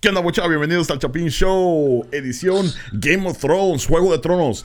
¿Qué onda, muchachos? Bienvenidos al Chapin Show, edición Game of Thrones, Juego de Tronos.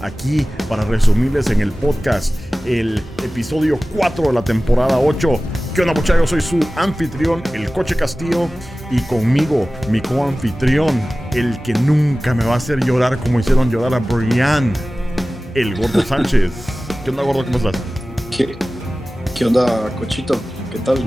Aquí para resumirles en el podcast el episodio 4 de la temporada 8. ¿Qué onda, muchachos? Soy su anfitrión, el Coche Castillo, y conmigo, mi co-anfitrión, el que nunca me va a hacer llorar como hicieron llorar a Brian, el Gordo Sánchez. ¿Qué onda, Gordo? ¿Cómo estás? ¿Qué, qué onda, Cochito? ¿Qué tal?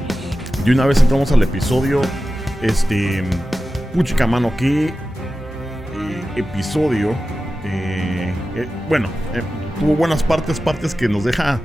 De una vez entramos al episodio. Este. Puchica, mano, qué eh, episodio. eh, eh, bueno, eh, tuvo buenas partes, partes que nos deja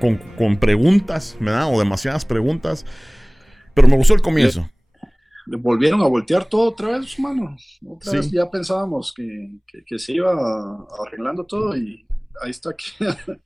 con, con preguntas, ¿verdad? O demasiadas preguntas. Pero me gustó el comienzo. Le volvieron a voltear todo otra vez, mano. Otra Sí. vez ya pensábamos que, que- que se iba arreglando todo y ahí está. Que...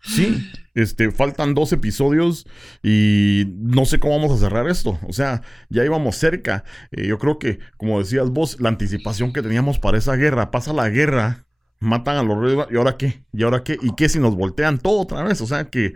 Sí, este, faltan dos episodios y no sé cómo vamos a cerrar esto. O sea, ya íbamos cerca. Eh, yo creo que, como decías vos, la anticipación que teníamos para esa guerra, pasa la guerra, matan a los reyes, ¿y ahora qué? ¿Y ahora qué? ¿Y qué si nos voltean todo otra vez? O sea que,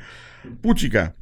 puchica.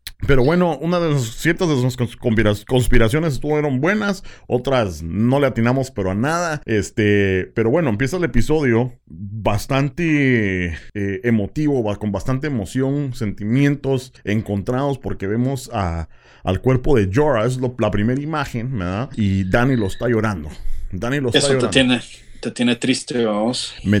Pero bueno, una de las ciertas de conspira- conspiraciones estuvieron buenas, otras no le atinamos pero a nada. Este, pero bueno, empieza el episodio bastante eh, emotivo, con bastante emoción, sentimientos encontrados porque vemos a, al cuerpo de Jorah, es lo- la primera imagen, ¿verdad? Y Dani lo está llorando. Dani lo está Eso te llorando. tiene, te tiene triste, vamos. Me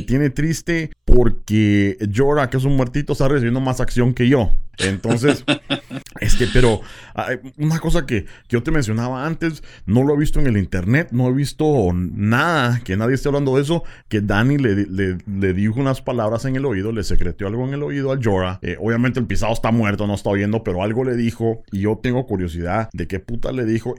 tiene triste porque Jorah, que es un muertito, está recibiendo más acción que yo. Entonces, este, pero ah, una cosa que, que yo te mencionaba antes, no lo he visto en el internet, no he visto nada, que nadie esté hablando de eso, que Dani le, le- le dijo unas palabras en el oído, le secretó algo en el oído a Jorah. Eh, obviamente el pisado está muerto, no está oyendo, pero algo le dijo y yo tengo curiosidad de qué puta le dijo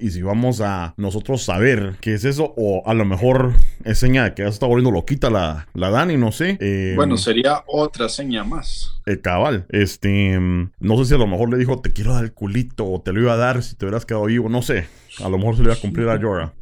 y si vamos a nosotros saber qué es eso o a lo mejor es seña de que ya se está volviendo loquita la, la Dani, no sé. Eh, Bueno, sería otra seña más. el cabal, este, mm, no sé si a lo mejor le dijo te quiero dar el culito o te lo iba a dar si te hubieras quedado vivo, no sé. A lo mejor se le iba a cumplir a Jorah.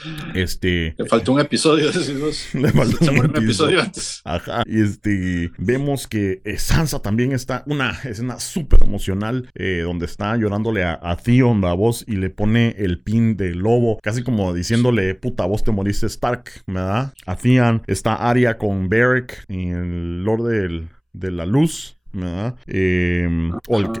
Este, Le faltó un episodio, decís vos. Le faltó un episodio. episodio antes. Ajá. Y este, vemos que eh, Sansa también está, una escena súper emocional, eh, donde está llorándole a, a Theon, la voz, y le pone el pin de lobo, casi como diciéndole, puta, vos te moriste Stark, ¿verdad? A Theon está Arya con Beric, y el Lord del- de la Luz, ¿verdad? Eh, o el que-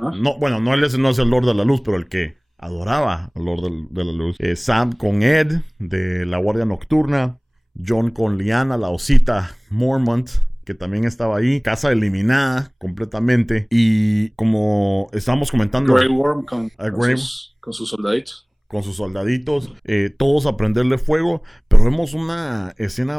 no, bueno, no, él es- no es el Lord de la Luz, pero el que adoraba al Lord de la Luz. Eh, Sam con Ed, de la Guardia Nocturna. John con Liana, la osita Mormont, que también estaba ahí. Casa eliminada completamente. Y como estábamos comentando Grey Worm con, A con sus, con sus soldaditos. con sus soldaditos, eh, todos a prenderle fuego, pero vemos una escena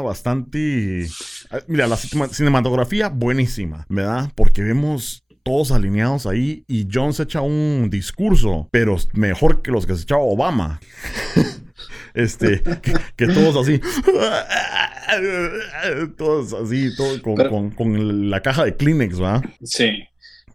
bastante... ah, Mira, la cinema- cinematografía buenísima, ¿verdad? Porque vemos todos alineados ahí y John se echa un discurso, pero mejor que los que se echaba Obama. Este, que, que todos así, todos así, todos con, Pero- con- con la caja de Kleenex, ¿verdad? Sí,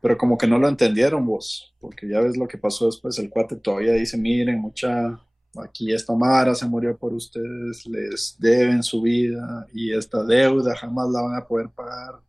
pero como que no lo entendieron vos, porque ya ves lo que pasó después, el cuate todavía dice, miren, mucha, aquí esta Mara se murió por ustedes, les deben su vida y esta deuda jamás la van a poder pagar.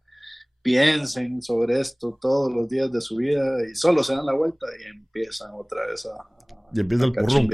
Piensen sobre esto todos los días de su vida y solo se dan la vuelta y empiezan otra vez a, Y empieza el porrón.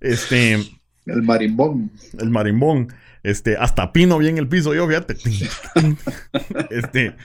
Este, El marimbón. el marimbón, este, hasta pino bien el piso, yo, fíjate. Este,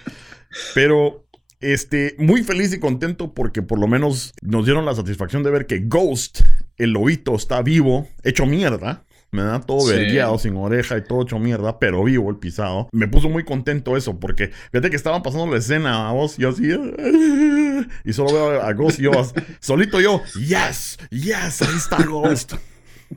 pero, este, muy feliz y contento porque por lo menos nos dieron la satisfacción de ver que Ghost, el lobito, está vivo, hecho mierda. Me da todo Sí. vergueado, sin oreja y todo hecho mierda, pero vivo el pisado. Me puso muy contento eso, porque fíjate que estaban pasando la escena a vos, yo así, y solo veo a Ghost y yo, solito yo, yes, yes, ahí está Ghost.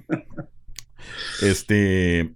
Este,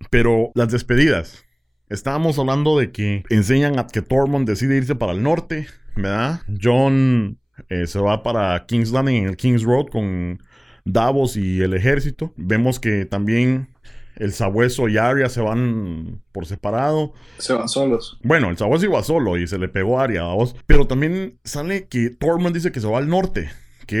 pero las despedidas. Estábamos hablando de que enseñan a que Tormund decide irse para el norte, ¿verdad? John eh, se va para King's Landing en el King's Road con Davos y el ejército. Vemos que también el sabueso y Arya se van por separado. Se van solos. Bueno, el sabueso iba solo y se le pegó a Arya, ¿vamos? Pero también sale que Tormund dice que se va al norte. Que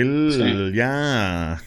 él Sí. ya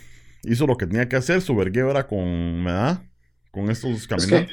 hizo lo que tenía que hacer. Su vergueo era con, ¿verdad? Con estos Es caminantes.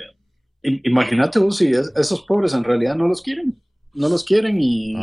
que, imagínate vos si es- esos pobres en realidad no los quieren. no los quieren y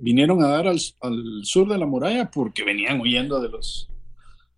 vinieron a dar al, sur de la muralla porque venían huyendo de los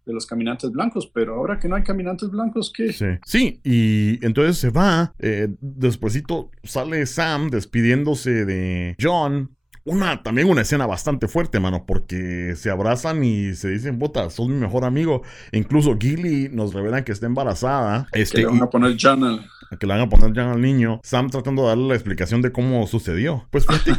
de los caminantes blancos, pero ahora que no hay caminantes blancos, ¿qué? Sí, sí y entonces se va, eh, despuesito sale Sam despidiéndose de John, una, también una escena bastante fuerte, mano, porque se abrazan y se dicen, bota, sos mi mejor amigo. incluso Gilly nos revelan que está embarazada. Este, que le van a poner Jan al... Que le van a poner Jan al niño. Sam tratando de darle la explicación de cómo sucedió. Pues fíjate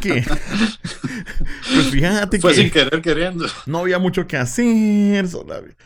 que... pues fíjate Fue sin querer queriendo. No había mucho que hacer. había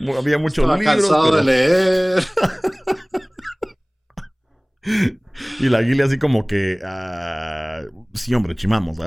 muchos Estaba cansado de leer. y la guilia así como que, ah, sí, hombre, chimamos.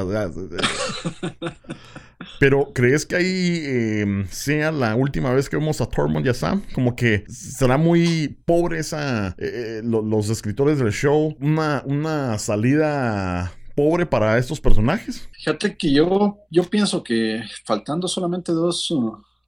Pero, ¿crees que ahí em, sea la última vez que vemos a Tormund y a Sam? Como que será muy pobre esa, eh, eh, los escritores del show, una, una salida pobre para estos personajes. Fíjate que yo, yo pienso que faltando solamente dos,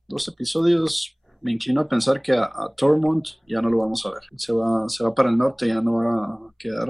dos episodios me inclino a pensar que a, Tormund ya no lo vamos a ver. Se va, se va para el norte, ya no va a quedar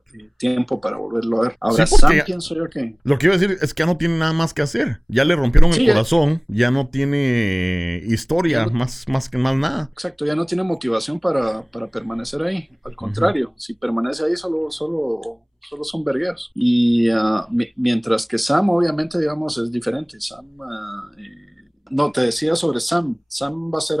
eh, tiempo para volverlo a ver. Ahora, Sam, pienso yo que... Lo que iba a decir es que ya no tiene nada más que hacer. Ya le rompieron el corazón, ya no tiene historia, más, más que más nada. Exacto, ya no tiene motivación para, para permanecer ahí. Al contrario, si permanece ahí solo, solo, solo son vergueros. Y ah, mientras que Sam, obviamente, digamos, es diferente. Sam... Ah, eh, no, te decía sobre Sam. Sam va a ser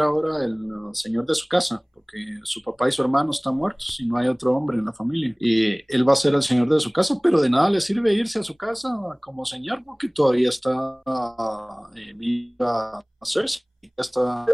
ahora el uh, señor de su casa, porque su papá y su hermano están muertos y no hay otro hombre en la familia. Y él va a ser el señor de su casa, pero de nada le sirve irse a su casa como señor, porque todavía está eh, viva Cersei. Está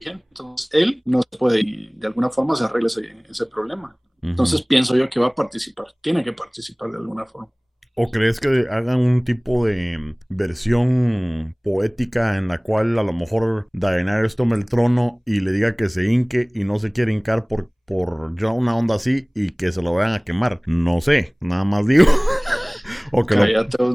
entonces él no se puede, de alguna forma se arregla ese, problema. Entonces pienso yo que va a participar, tiene que participar de alguna forma. ¿O crees que hagan un tipo de versión poética en la cual a lo mejor Daenerys tome el trono y le diga que se hinque y no se quiere hincar por, por ya una onda así y que se lo vayan a quemar? No sé, nada más digo. o que lo,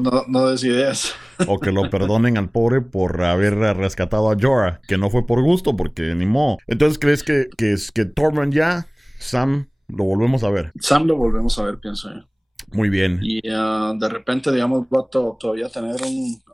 no, no des ideas. o que lo perdonen al pobre por haber rescatado a Jorah, que no fue por gusto, porque ni modo. Entonces, ¿crees que, que, que Tormund ya, Sam, lo volvemos a ver? Sam lo volvemos a ver, pienso yo. Muy bien. Y ah, de repente, digamos, va a todavía tener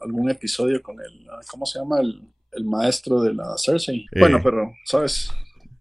algún episodio con el, ah, ¿cómo se llama? El, maestro de la Cersei. Eh. Bueno, pero, ¿sabes?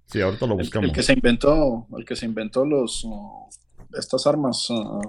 Sí, ahorita lo buscamos. El, que se inventó, el que se inventó los, uh, estas armas uh,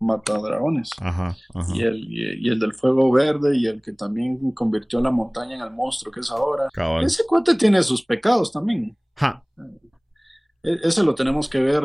matadragones. Ajá, ajá. Y, el, y, el del fuego verde y el que también convirtió la montaña en el monstruo que es ahora. Ese cuate tiene sus pecados también. Ja. E, ese lo tenemos que ver,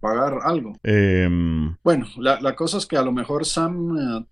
pagar algo. Em, bueno, la, cosa es que a lo mejor Sam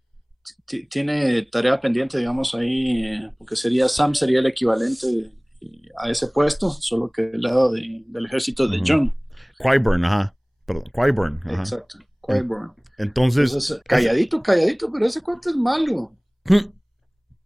eh, tiene tarea pendiente, digamos, ahí, eh, porque sería Sam sería el equivalente a ese puesto, solo que del lado del ejército de John. Qyburn, ajá. Perdón, Qyburn. Exacto, Qyburn. Entonces, calladito, calladito, pero ese cuento es malo.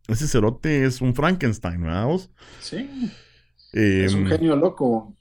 Ese cerote es un Frankenstein, ¿verdad? Sí. es un em, genio loco.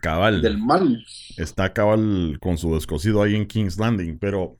Cabal. Del mal. Está cabal con su descosido ahí en King's Landing. Pero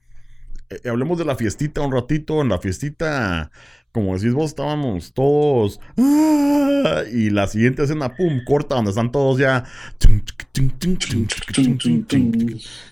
eh, hablemos de la fiestita un ratito. En la fiestita, como decís vos, estábamos todos. ¡ah! Y la siguiente escena, pum, corta, donde están todos ya.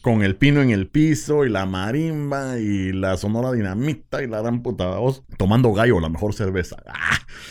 Con el pino en el piso y la marimba y la sonora dinamita y la gran puta voz. Tomando gallo, la mejor cerveza.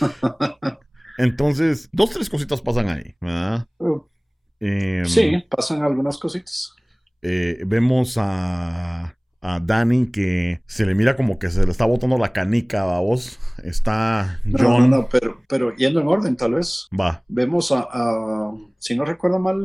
Entonces, dos, tres cositas pasan ahí. ¿verdad? Em, sí, pasan algunas cositas. Eh, vemos a, a Danny que se le mira como que se le está botando la canica a vos. Está John. No, no, pero, pero yendo en orden, tal vez. Va. Vemos a, si no recuerdo mal,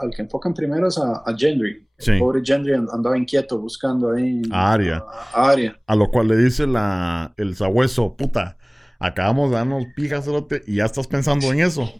al que enfocan primero es a, a Gendry. El pobre Gendry andaba inquieto buscando ahí a Aria. A, Aria. A lo cual le dice la, el sabueso, puta, acabamos de darnos pijas y ya estás pensando en eso.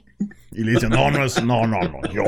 Y le dice, no, no es, no, no, no, yo,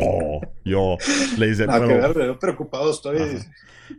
yo. Le dice, a pero. preocupado estoy.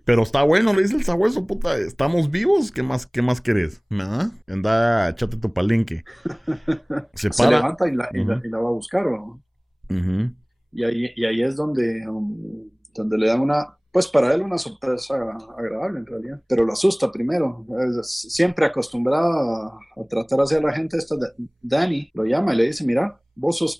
Pero está bueno, le dice el sabueso, puta, estamos vivos, ¿qué más, qué más querés? ¿Ah? Anda, échate tu palenque. Se, Se levanta y la, y, la, va a buscar, ¿o? y, ahí, y ahí es donde, um, donde le dan una, pues para él una sorpresa agradable en realidad, pero lo asusta primero. siempre acostumbrado a, tratar hacia la gente, esta Danny lo llama y le dice, mira, vos sos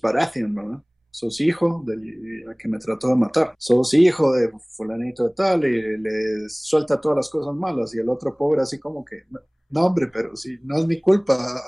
Baratheon, ¿verdad? sos hijo del que me trató de matar, sos hijo de fulanito de tal y le suelta todas las cosas malas y el otro pobre así como que, no hombre, pero si no es mi culpa,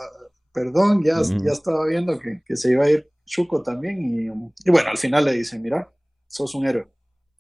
perdón, ya, ya estaba viendo que, que, se iba a ir Chuco también y, y bueno, al final le dice, mira, sos un héroe,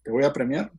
te voy a premiar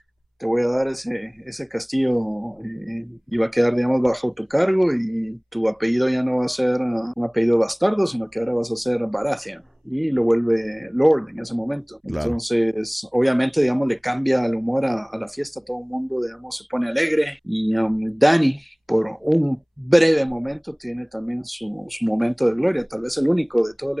te voy a dar ese, ese castillo eh, y va a quedar, digamos, bajo tu cargo y tu apellido ya no va a ser uh, un apellido bastardo, sino que ahora vas a ser Baratheon y lo vuelve Lord en ese momento. Entonces, obviamente, digamos, le cambia el humor a, la fiesta, todo el mundo, digamos, se pone alegre y um, Danny, por un breve momento, tiene también su, su, momento de gloria, tal vez el único de todo el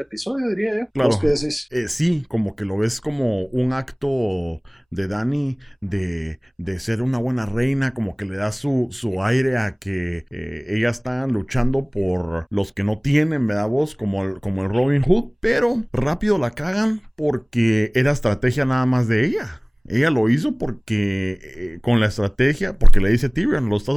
episodio, diría yo. Claro. Eh, sí, como que lo ves como un acto de Dani de, de, ser una buena reina, como que le da su, su aire a que eh, ella está luchando por los que no tienen, ¿verdad vos? Como el, como el Robin Hood, pero rápido la cagan porque era estrategia nada más de ella. Ella lo hizo porque, eh, con la estrategia, porque le dice Tyrion, lo estás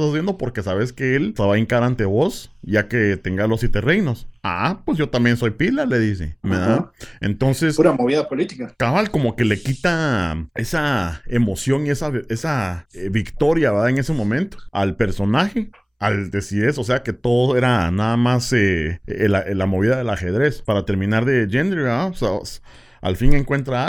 haciendo porque sabes que él se va a encarar ante vos, ya que tenga los siete reinos. Ah, pues yo también soy pila, le dice. ¿verdad? Entonces. Pura movida política. Cabal, como que le quita esa emoción y esa, esa eh, victoria, ¿verdad? En ese momento al personaje al decir eso, o sea que todo era nada más eh, la, movida del ajedrez. Para terminar de Gendry, ¿verdad? O sea, al fin encuentra a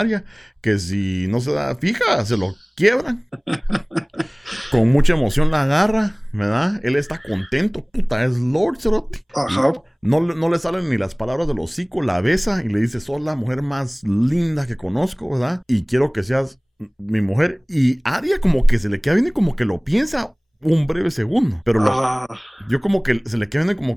Arya, que si no se da fija, se lo quiebran. Con mucha emoción la agarra, ¿verdad? Él está contento, puta, es Lord Cerote. Ajá. No, no, le salen ni las palabras del hocico, la besa y le dice, sos la mujer más linda que conozco, ¿verdad? Y quiero que seas mi mujer. Y Arya como que se le queda bien y como que lo piensa un breve segundo. Pero ah. yo como que se le queda como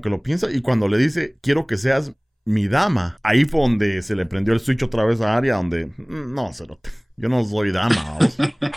que lo piensa y cuando le dice, quiero que seas mi dama. Ahí fue donde se le prendió el switch otra vez a Aria, donde mm, no, cerote. Yo no soy dama.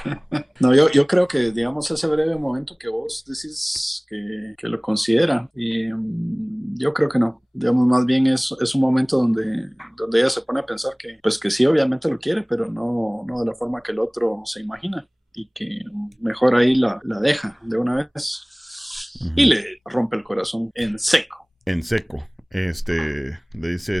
no, yo, yo creo que, digamos, ese breve momento que vos decís que, que lo considera, y mm, yo creo que no. Digamos, más bien es, es un momento donde, donde ella se pone a pensar que, pues que sí, obviamente lo quiere, pero no, no de la forma que el otro se imagina. Y que mejor ahí la, la deja de una vez y le rompe el corazón en seco. En seco este, le dice,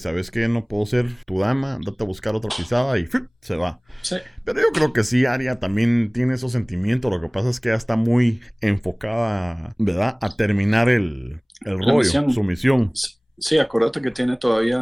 ¿sabes qué? No puedo ser tu dama, date a buscar otra pisada y se va. Sí. Pero yo creo que sí, Aria también tiene esos sentimientos, lo que pasa es que ya está muy enfocada, ¿verdad? A terminar el, el rollo, su misión. Sí. acuérdate que tiene todavía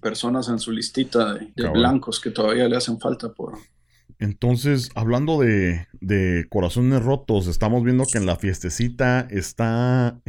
personas en su listita de, de blancos que todavía le hacen falta por, entonces, hablando de, corazones rotos, estamos viendo que en la fiestecita está.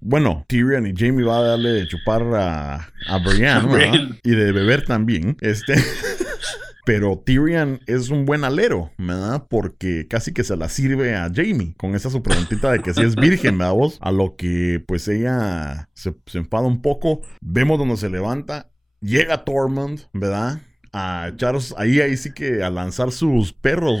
bueno, Tyrion y Jamie va a darle de chupar a, a Brienne, Y de beber también. Este. Pero Tyrion es un buen alero, ¿verdad? Porque casi que se la sirve a Jamie con esa su preguntita de que si es virgen, ¿verdad vos? A lo que pues ella se, se enfada un poco. Vemos donde se levanta. Llega Tormund, ¿verdad? A echaros ahí, ahí sí que a lanzar sus perros,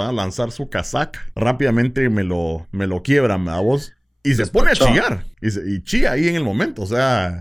a lanzar su casaca. Rápidamente me lo, me lo quiebran, a vos? Y se pone a chillar. Y, chilla ahí en el momento. O sea,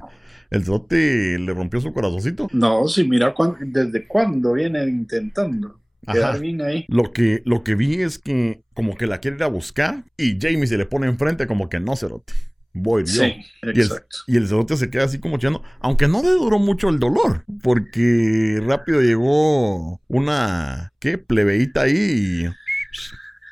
el trote le rompió su corazoncito. No, sí, mira desde cuándo viene intentando. Quedar bien ahí. Lo que, lo que vi es que como que la quiere ir a buscar y Jamie se le pone enfrente como que no, cerote voy yo. Sí, y el, y el cerote se queda así como chillando, aunque no le duró mucho el dolor, porque rápido llegó una, ¿qué? Plebeíta ahí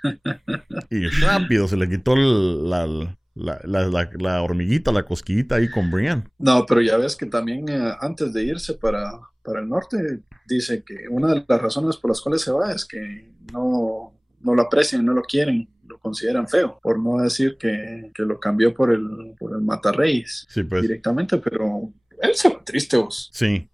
y, rápido se le quitó la, la, hormiguita, la cosquillita ahí con Brian. No, pero ya ves que también eh, antes de irse para, para el norte, dice que una de las razones por las cuales se va es que no, no lo aprecian, no lo quieren consideran feo, por no decir que, que lo cambió por el, por el Matarreyes pues. directamente, pero él se va triste vos. Sí.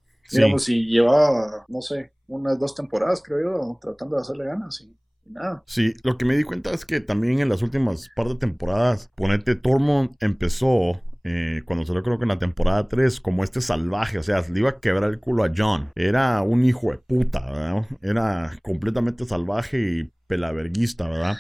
Digamos, si llevaba, no sé, unas dos temporadas, creo yo, tratando de hacerle ganas y, nada. Sí, lo que me di cuenta es que también en las últimas par de temporadas, ponete Tormund empezó eh, cuando salió creo que en la temporada 3, como este salvaje, o sea, le iba a quebrar el culo a John. Era un hijo de puta, ¿verdad? Era completamente salvaje y pelaverguista, ¿verdad?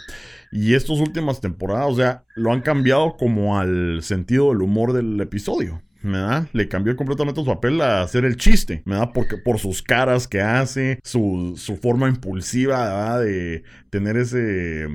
Y estas últimas temporadas, o sea, lo han cambiado como al sentido del humor del episodio. ¿verdad? Le cambió completamente su papel a hacer el chiste, ¿verdad? Porque por sus caras que hace, su, su forma impulsiva, ¿verdad? De tener ese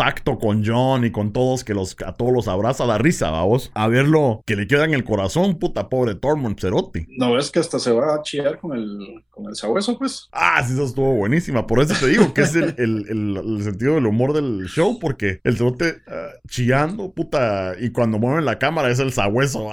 tacto con John y con todos, que los, a todos los abraza la risa, vamos. A verlo que le queda en el corazón, puta pobre Tormund Cerotti. No ves que hasta se va a chillar con el, con el sabueso, pues. Ah, sí, eso estuvo buenísima. Por eso te digo que es el, el, el, sentido del humor del show, porque el Cerote uh, chillando, puta, y cuando mueven la cámara es el sabueso,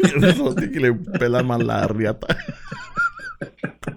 eso tiene que le pela más la riata.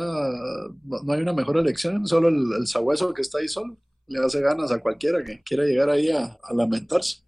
no, hay una mejor elección, solo el, sabueso que está ahí solo. Le hace ganas a cualquiera que quiera llegar ahí a, lamentarse.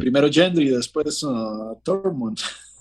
Primero Gendry, después uh, Tormund.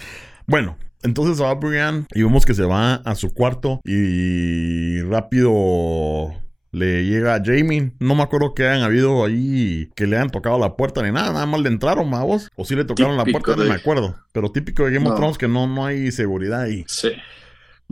bueno, entonces va Brian y vemos que se va a su cuarto y rápido le llega a Jamie. No me acuerdo que hayan habido ahí que le hayan tocado la puerta ni nada. Nada más le entraron, vos. O si le tocaron la puerta, no me acuerdo. Pero típico de Game of Thrones que no, no hay seguridad ahí. Sí.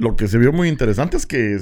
Lo que se vio muy interesante es que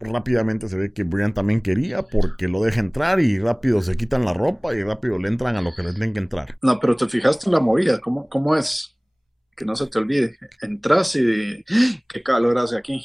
rápidamente se ve que Brian también quería porque lo deja entrar y rápido se quitan la ropa y rápido le entran a lo que le tienen que entrar. No, pero te fijaste en la movida, ¿cómo, cómo es? Que no se te olvide. Entras y qué calor hace aquí.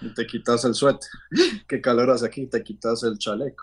Y te quitas el suéter. Qué calor hace aquí, te quitas el chaleco.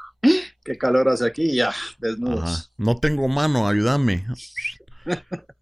Qué calor hace aquí ya, desnudos. No tengo mano, ayúdame.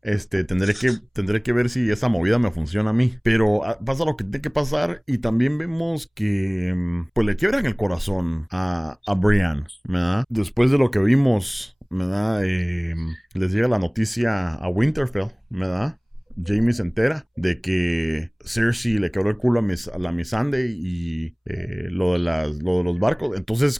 Este, tendré que, tendré que ver si esa movida me funciona a mí. Pero ah, pasa lo que tiene que pasar y también vemos que mm, pues le quiebran el corazón a, a Brian, ¿verdad? Después de lo que vimos, ¿verdad? Eh, les llega la noticia a Winterfell, ¿verdad? Jamie se entera de que Cersei le quebró el culo a, la Missandei y eh, lo, de las, lo de los barcos. Entonces,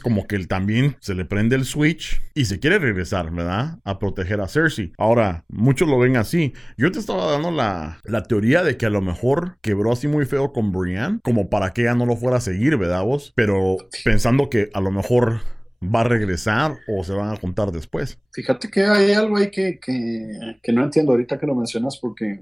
como que él también se le prende el switch y se quiere regresar, ¿verdad? A proteger a Cersei. Ahora, muchos lo ven así. Yo te estaba dando la, la teoría de que a lo mejor quebró así muy feo con Brienne, como para que ella no lo fuera a seguir, ¿verdad vos? Pero pensando que a lo mejor va a regresar o se van a juntar después. Fíjate que hay algo ahí que, que, no entiendo ahorita que lo mencionas porque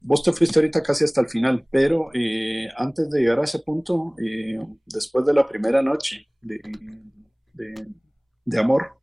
vos te fuiste ahorita casi hasta el final, pero eh, antes de llegar a ese punto, eh, después de la primera noche de, de, amor,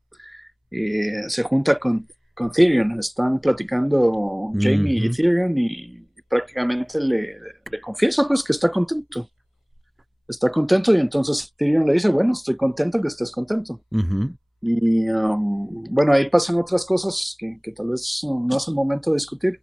eh, se junta con, con Tyrion, están platicando Jamie y Tyrion y, prácticamente le, le confiesa pues que está contento está contento y entonces Tyrion le dice, bueno, estoy contento que estés contento. Y um, bueno, ahí pasan otras cosas que, tal vez no es el momento de discutir,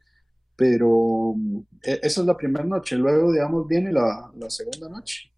pero um, e, esa es la primera noche. Luego, digamos, viene la, segunda noche.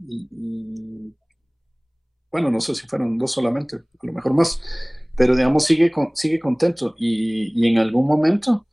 Y, bueno, no sé si fueron dos solamente, a lo mejor más, pero digamos, sigue, sigue contento y, y en algún momento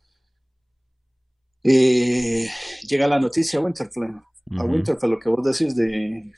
eh, llega la noticia a Winterfell, a Winterfell, lo que vos decís de,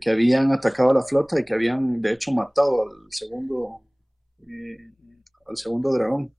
que habían atacado a la flota y que habían de hecho matado al segundo, eh, al segundo dragón.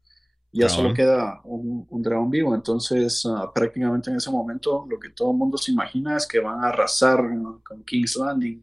Ya solo queda un, dragón vivo, entonces ah, prácticamente en ese momento lo que todo el mundo se imagina es que van a arrasar con King's Landing,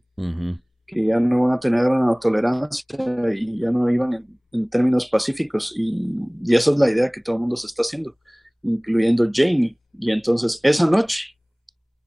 que ya no van a tener una tolerancia y ya no iban en, términos pacíficos. Y, y, esa es la idea que todo el mundo se está haciendo incluyendo Jamie. Y entonces esa noche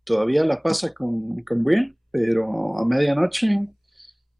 todavía la pasa con, con Brian, pero a medianoche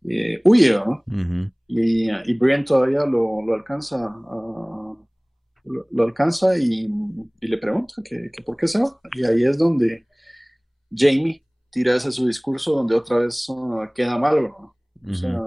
eh, huye, y, y, Brian todavía lo, lo alcanza lo, alcanza y, le pregunta que, por qué se va. Y ahí es donde Jamie tira ese su discurso donde otra vez uh, queda malo. O sea,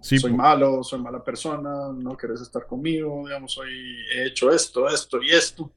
soy malo, soy mala persona, no quieres estar conmigo, digamos, soy, he hecho esto, esto y esto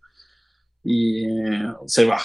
y eh, se va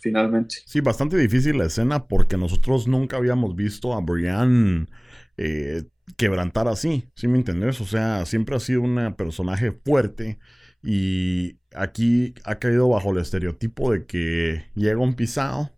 finalmente. Sí, bastante difícil la escena porque nosotros nunca habíamos visto a Brian eh, quebrantar así, ¿sí me entendés? O sea, siempre ha sido un personaje fuerte y aquí ha caído bajo el estereotipo de que llega un pisado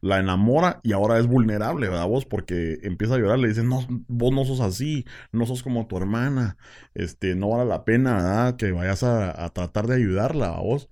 la enamora y ahora es vulnerable, ¿verdad? Vos, porque empieza a llorar, le dicen, no, vos no sos así, no sos como tu hermana, este, no vale la pena, ¿verdad? Que vayas a, tratar de ayudarla, a vos,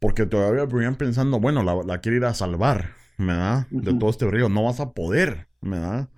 porque todavía venían pensando, bueno, la, quiere ir a salvar, ¿verdad? De todo este río, no vas a poder, ¿verdad?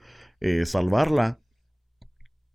Eh, salvarla,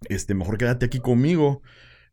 este, mejor quédate aquí conmigo.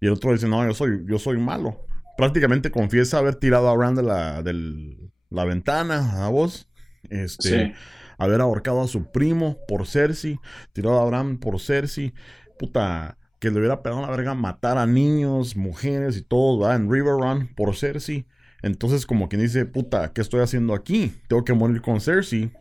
Y el otro dice, no, yo soy, yo soy malo. Prácticamente confiesa haber tirado a Rand de la, de la ventana, a vos este, haber ahorcado a su primo por Cersei, tirado a Abraham por Cersei, puta, que le hubiera pegado la verga matar a niños, mujeres y todo, ¿verdad? En River Run por Cersei. Entonces, como quien dice, puta, ¿qué estoy haciendo aquí? Tengo que morir con Cersei.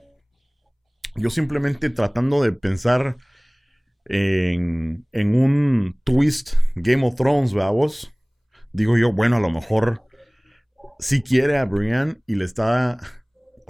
yo simplemente tratando de pensar en, en un twist Game of Thrones, vamos, digo yo, bueno, a lo mejor si quiere a Brian y le está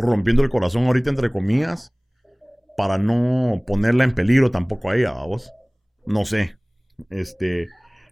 rompiendo el corazón ahorita entre comillas para no ponerla en peligro tampoco a ella, vamos. No sé. Este,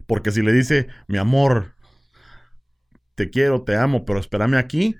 porque si le dice, mi amor, te quiero, te amo, pero espérame aquí,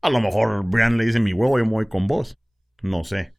a lo mejor Brian le dice, mi huevo, yo me voy con vos. No sé.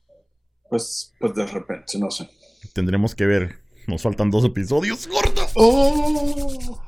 Pues, pues de repente, no sé. Tendremos que ver. Nos faltan dos episodios gordos. ¡Oh!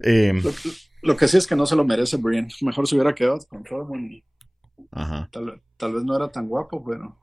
Eh, lo, que sí es que no se lo merece Brian. Mejor se hubiera quedado con Rodman. Ajá. Tal, vez no era tan guapo, pero.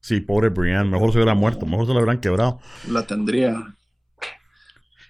Sí, pobre Brian. Mejor se hubiera muerto. Mejor se lo hubieran quebrado. La tendría.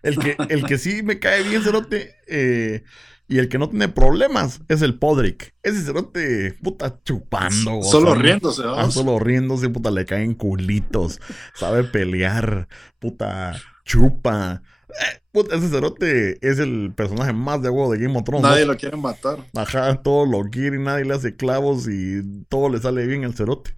El que, el que sí me cae bien, Cerote, eh, y el que no tiene problemas es el Podrick. Ese cerote, puta, chupando. Solo riéndose, ah, Solo riéndose, puta, le caen culitos. Sabe pelear, puta, chupa. Eh, puta, ese cerote es el personaje más de huevo de Game of Thrones. Nadie lo quiere matar. Ajá, todo lo quiere, nadie le hace clavos y todo le sale bien al cerote.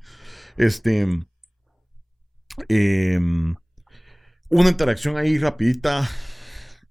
Este. Em, una interacción ahí rapidita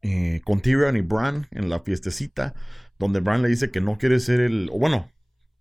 eh, con Tyrion y Bran en la fiestecita, donde Bran le dice que no quiere ser el, o bueno,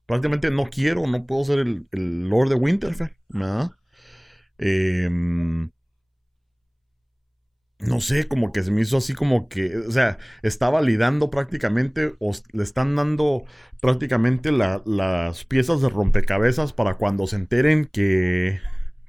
prácticamente no quiero, no puedo ser el, Lord de Winterfell, em, no sé, como que se me hizo así como que, o sea, está validando prácticamente, o le están dando prácticamente las piezas de rompecabezas para cuando se enteren que,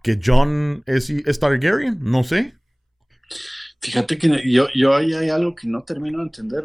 que John es, es Targaryen, no sé. Fíjate que yo, yo ahí hay algo que no termino de entender,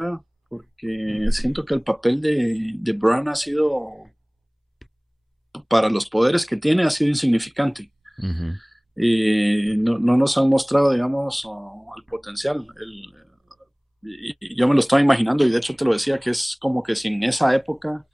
porque siento que el papel de, de Bran ha sido, para los poderes que tiene, ha sido insignificante. y no, nos han mostrado, digamos, el potencial. y yo me lo estaba imaginando y de hecho te lo decía, que es como que si en esa época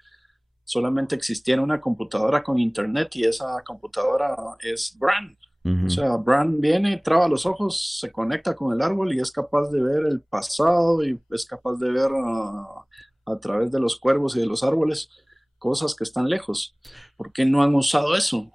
solamente existiera una computadora con internet y esa computadora es Bran. O sea, Bran viene, traba los ojos, se conecta con el árbol y es capaz de ver el pasado y es capaz de ver ah, a través de los cuervos y de los árboles cosas que están lejos. ¿Por qué no han usado eso?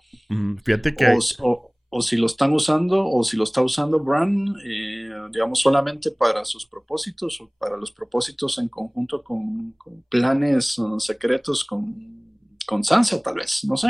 fíjate que... O, si lo están usando, o si lo está usando Bran, eh, digamos, solamente para sus propósitos o para los propósitos en conjunto con, planes ah, secretos con, con Sansa, tal vez, no sé.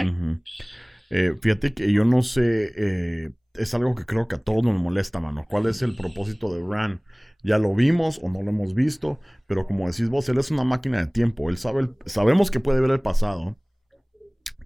Eh, fíjate que yo no sé, eh, es algo que creo que a todos nos molesta, mano. ¿Cuál es el propósito de Ran? Ya lo vimos o no lo hemos visto, pero como decís vos, él es una máquina de tiempo. Él sabe, sabemos que puede ver el pasado.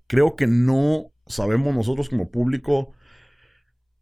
Creo que no sabemos nosotros como público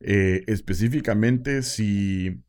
eh, específicamente si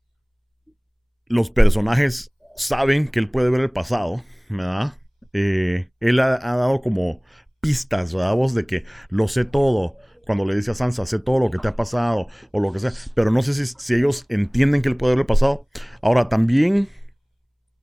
los personajes saben que él puede ver el pasado, ¿verdad? él ha, dado como pistas, ¿verdad? Vos de que lo sé todo. Cuando le dice a Sansa, sé todo lo que te ha pasado o lo que sea. Pero no sé si, ellos entienden que él puede haber pasado. Ahora, también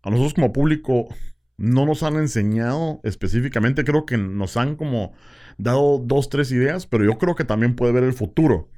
a nosotros como público no nos han enseñado específicamente. Creo que nos han como dado dos, tres ideas, pero yo creo que también puede ver el futuro.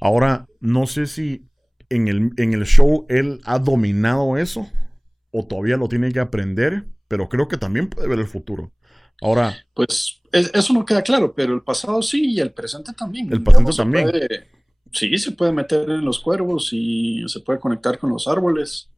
Ahora, no sé si en el, en el show él ha dominado eso o todavía lo tiene que aprender, pero creo que también puede ver el futuro. Ahora. Pues eso no queda claro, pero el pasado sí y el presente también. El presente también. sí, se puede meter en los cuervos y se puede conectar con los árboles.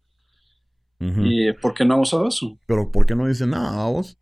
¿Y por qué no ha usado eso? Pero ¿por qué no dice nada a vos?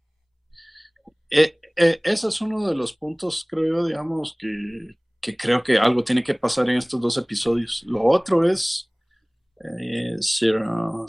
Eh, eh, ese es uno de los puntos, creo yo, digamos, que, creo que algo tiene que pasar en estos dos episodios. Lo otro es eh, Sir, uh,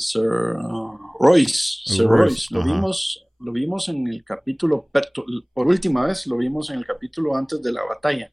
Royce. Sir Royce. Lo vimos lo vimos en el capítulo, por última vez, lo vimos en el capítulo antes de la batalla.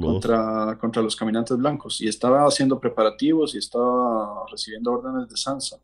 contra, contra los caminantes blancos. Y estaba haciendo preparativos y estaba recibiendo órdenes de Sansa.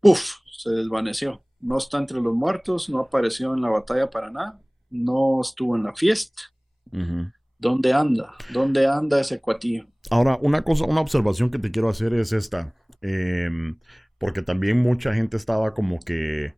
Puf, se desvaneció. No está entre los muertos, no apareció en la batalla para nada, no estuvo en la fiesta. ¿Dónde anda? ¿Dónde anda ese cuatillo? Ahora, una cosa, una observación que te quiero hacer es esta. Em, porque también mucha gente estaba como que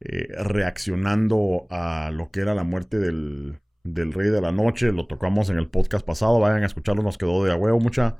eh, reaccionando a lo que era la muerte del, Rey de la Noche. Lo tocamos en el podcast pasado. Vayan a escucharlo, nos quedó de a huevo mucha.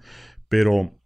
Pero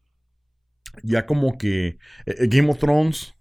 ya como que eh, eh, Game of Thrones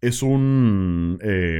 es un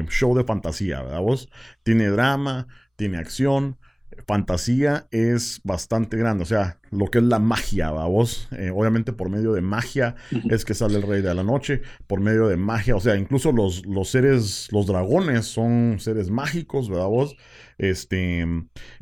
show de fantasía, ¿verdad vos? Tiene drama, tiene acción. Fantasía es bastante grande. O sea, lo que es la magia, vos. Eh, obviamente por medio de magia es que sale el rey de la noche. Por medio de magia. O sea, incluso los, los seres, los dragones son seres mágicos, ¿verdad vos? Este,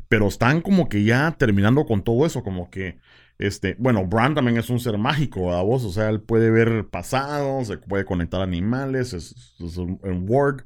pero están como que ya terminando con todo eso, como que este, bueno, Bran también es un ser mágico, ¿verdad vos? O sea, él puede ver pasados, se puede conectar animales, es, un, un warg.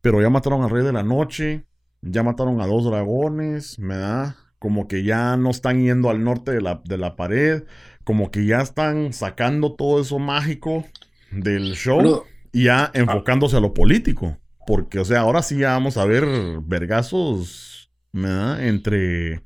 Pero ya mataron al rey de la noche. Ya mataron a dos dragones, me da como que ya no están yendo al norte de la, de la pared, como que ya están sacando todo eso mágico del show y ya enfocándose a lo político. Porque, o sea, ahora sí ya vamos a ver vergazos da entre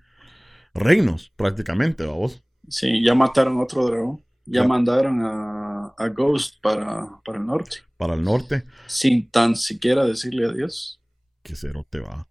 reinos, prácticamente, vamos. Sí, ya mataron otro dragón. Ya, mandaron a, a Ghost para, para el norte. Para el norte. Sin tan siquiera decirle adiós que cero te va.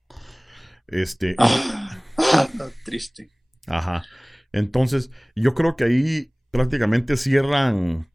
Este. Ah, ah, triste. Ajá. Entonces, yo creo que ahí prácticamente cierran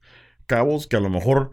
cabos que a lo mejor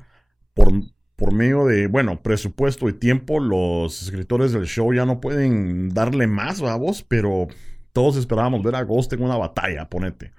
por, por medio de, bueno, presupuesto y tiempo, los escritores del show ya no pueden darle más a vos, pero todos esperábamos ver a Ghost en una batalla, ponete.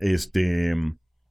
Este,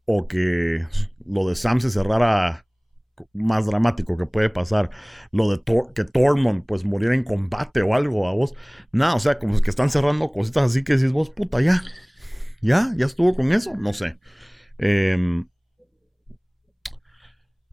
o que lo de Sam se cerrara más dramático que puede pasar. Lo de que Tormund pues muriera en combate o algo a vos. Nada, o sea, como que están cerrando cositas así que decís vos, puta, ya. Ya, ya estuvo con eso. No sé. Em,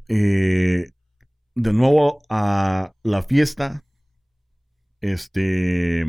eh, de nuevo a la fiesta. Este.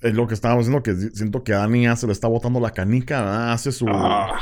Es lo que estábamos diciendo, que siento que a Dani ya se le está botando la canica, hace su, ah.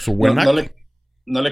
su buena no le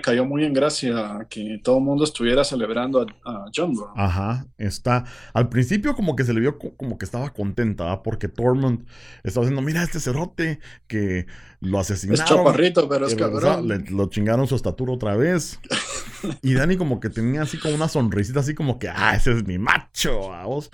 cayó muy en gracia que todo el mundo estuviera celebrando a, John Ajá, está. Al principio como que se le vio como que estaba contenta, porque Tormund estaba diciendo, mira este cerote que lo asesinaron. Es chaparrito, pero es cabrón. Le, lo chingaron su estatura otra vez. y Dani como que tenía así como una sonrisita, así como que, ah, ese es mi macho, vos?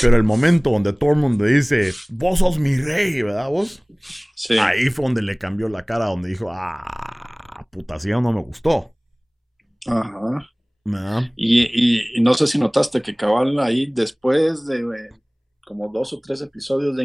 Pero el momento donde Tormund le dice, vos sos mi rey, ¿verdad vos? Sí. Ahí fue donde le cambió la cara, donde dijo, ah putación no me gustó. Ajá. Y, no sé si notaste que cabal ahí después de eh, como dos o tres episodios de,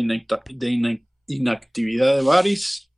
inactividad de Varys,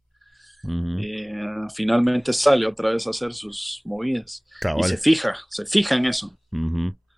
eh, finalmente sale otra vez a hacer sus movidas. Y se fija, se fija en eso.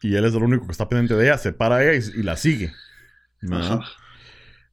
Y él es el único que está pendiente de ella, se para ella y, la sigue.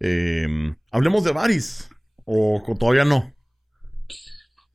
Em, hablemos de Varys, o todavía no.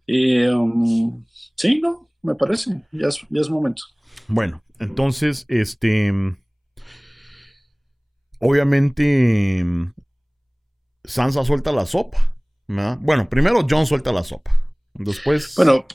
Um, sí, no, me parece, ya es, ya es momento. Bueno, entonces, este, obviamente, Sansa suelta la sopa. Bueno, primero John suelta la sopa. Después. Bueno,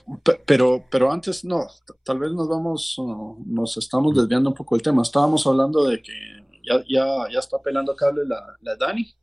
pero, pero antes no, tal vez nos vamos, nos estamos desviando un poco el tema. Estábamos hablando de que ya, ya, ya está pelando cable la, la Dani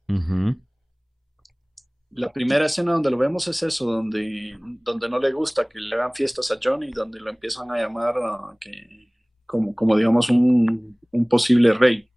la primera escena donde lo vemos es eso, donde, donde no le gusta que le hagan fiestas a Johnny, donde lo empiezan a llamar que, como, como digamos un, posible rey.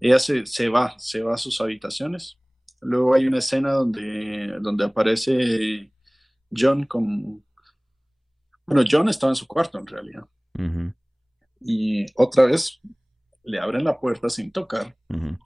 Ella se, va, se va a sus habitaciones. Luego hay una escena donde, donde aparece John con... Bueno, John estaba en su cuarto en realidad. Y otra vez le abren la puerta sin tocar.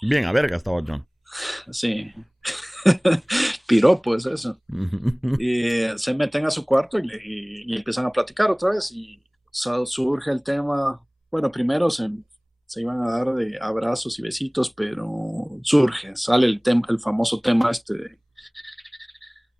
Bien, a verga estaba John. Sí. Piropo es eso. y se meten a su cuarto y, empiezan a platicar otra vez. Y surge el tema. Bueno, primero se, se, iban a dar de abrazos y besitos, pero surge, sale el, tema, el famoso tema este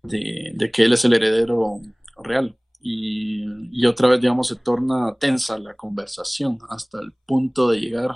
de, de, que él es el heredero real. Y, y, otra vez, digamos, se torna tensa la conversación hasta el punto de llegar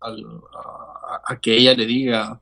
a, que ella le diga,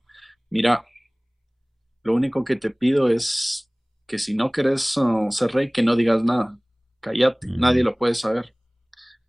mira, lo único que te pido es que si no querés uh, ser rey, que no digas nada. Cállate, nadie lo puede saber.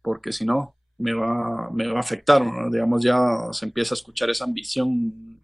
Porque si no, me va, me va a afectar. Digamos, ya se empieza a escuchar esa ambición,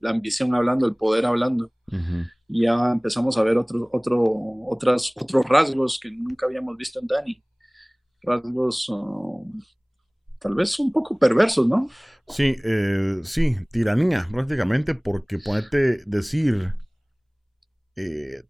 la ambición hablando, el poder hablando. Ya empezamos a ver otros otro, otras, otros rasgos que nunca habíamos visto en Dani. Rasgos uh, tal vez un poco perversos, ¿no? Sí, eh, sí, tiranía prácticamente, porque ponerte decir eh,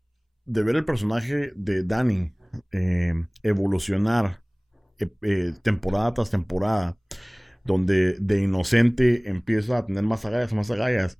de ver el personaje de Danny eh, evolucionar temporada tras temporada, donde de inocente empieza a tener más agallas, más agallas.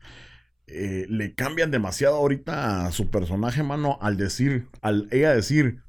Eh, le cambian demasiado ahorita a su personaje, mano, al decir, al ella decir,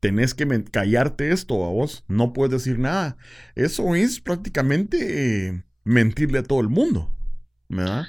tenés que callarte esto a vos, no puedes decir nada. Eso es prácticamente mentirle a todo el mundo, ¿verdad?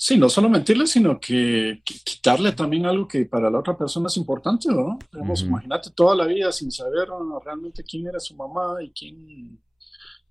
Sí, no solo mentirle, sino que, quitarle también algo que para la otra persona es importante, ¿no? Imagínate toda la vida sin saber realmente quién era su mamá y quién,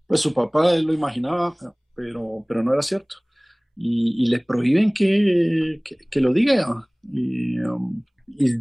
pues su papá, él lo imaginaba, pero, pero no era cierto. Y, le prohíben que, que, lo diga. Y, um, y,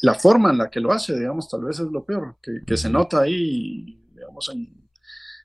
la forma en la que lo hace, digamos, tal vez es lo peor, que, se nota ahí, digamos, en,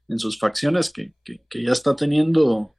en sus facciones que, ya está teniendo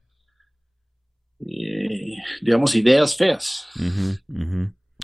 eh, digamos, ideas feas.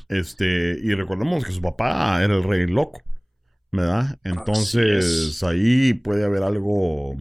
Este, y recordemos que su papá era el rey loco, ¿verdad? Entonces ahí puede haber algo,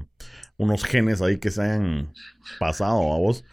unos genes ahí que se hayan pasado a vos.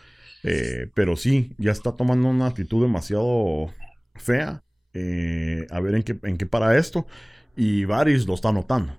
Eh, pero sí, ya está tomando una actitud demasiado fea. Eh, a ver en qué, en qué para esto. Y Varys lo está notando.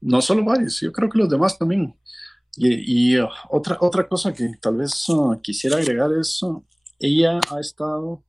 No solo Varys, yo creo que los demás también. Y, uh, otra, otra cosa que tal vez uh, quisiera agregar es, uh, ella ha estado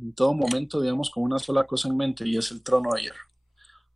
en todo momento, digamos, con una sola cosa en mente y es el trono de hierro.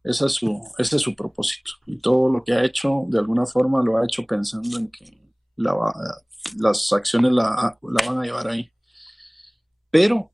Ese es su, ese es su propósito. Y todo lo que ha hecho, de alguna forma, lo ha hecho pensando en que la las acciones la, la, van a llevar ahí. Pero,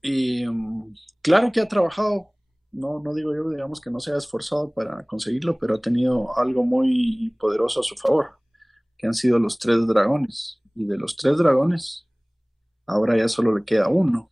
um, claro que ha trabajado, no, no digo yo, digamos, que no se ha esforzado para conseguirlo, pero ha tenido algo muy poderoso a su favor que han sido los tres dragones. Y de los tres dragones, ahora ya solo le queda uno.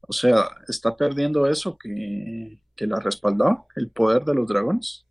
O sea, está perdiendo eso que, que la respaldaba, el poder de los dragones.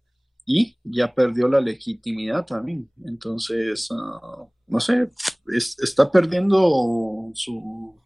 Y ya perdió la legitimidad también. Entonces, ah, no sé, está perdiendo su,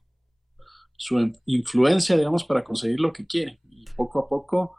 su influencia, digamos, para conseguir lo que quiere. Y poco a poco,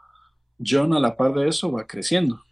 John a la par de eso va creciendo.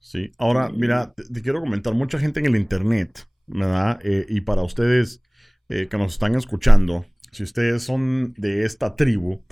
Sí, ahora, mira, te, quiero comentar, mucha gente en el Internet, ¿verdad? Eh, y para ustedes eh, que nos están escuchando, si ustedes son de esta tribu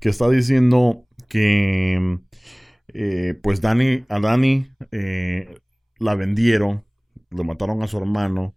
que está diciendo que, eh, pues, Dani, a Dani la vendieron, lo mataron a su hermano,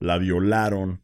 la violaron,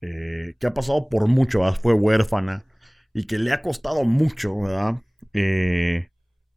que ha pasado por mucho, fue huérfana y que le ha costado mucho, ¿verdad?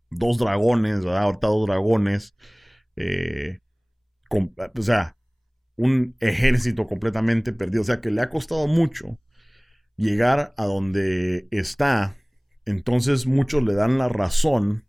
dos dragones, ¿verdad? Ahorita dos dragones. Eh, o sea, un ejército completamente perdido. O sea, que le ha costado mucho llegar a donde está. Entonces muchos le dan la razón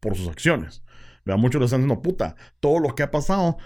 por sus acciones. Muchos le están diciendo, puta, todo lo que ha pasado,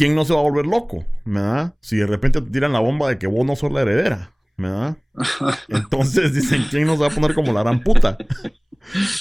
¿quién no se va a volver loco? ¿Verdad? Si de repente te tiran la bomba de que vos no sos la heredera. ¿Verdad? Entonces dicen, ¿quién nos va a poner como la gran puta?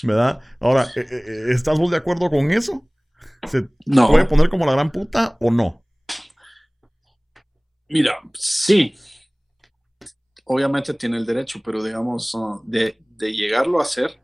¿Verdad? Ahora, eh, eh, ¿estás vos de acuerdo con eso? ¿Se puede poner como la gran puta o no? Mira, sí. Obviamente tiene el derecho, pero digamos, uh, de, llegarlo a hacer,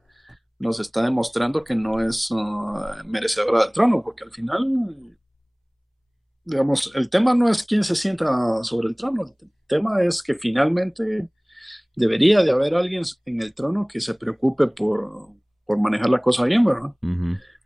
nos está demostrando que no es uh, merecedora del trono, porque al final, digamos, el tema no es quién se sienta sobre el trono, el tema es que finalmente debería de haber alguien en el trono que se preocupe por, manejar la cosa bien, ¿verdad?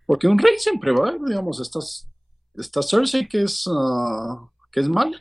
Porque un rey siempre va digamos, estas, esta Cersei que es, uh, que es mala.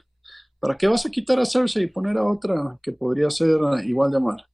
¿Para qué vas a quitar a Cersei y poner a otra que podría ser uh, igual de mala?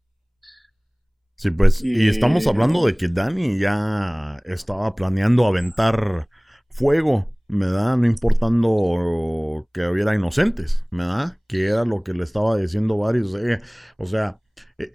Sí, pues, y, estamos hablando de que Dani ya estaba planeando aventar fuego, me da, no importando que hubiera inocentes, me da, que era lo que le estaba diciendo varios, eh, o sea, eh,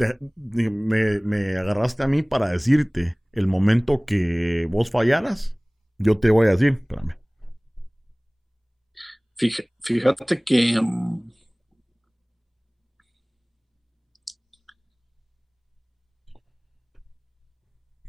eh, me, me agarraste a mí para decirte el momento que vos fallaras, yo te voy a decir, espérame. Fíjate que um,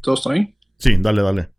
¿Todo está bien? Sí, dale, dale.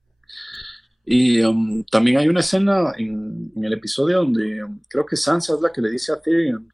Y um, también hay una escena en, el episodio donde um, creo que Sansa es la que le dice a Tyrion,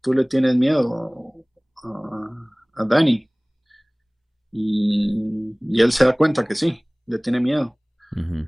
tú le tienes miedo a, a Dani. Y, él se da cuenta que sí, le tiene miedo.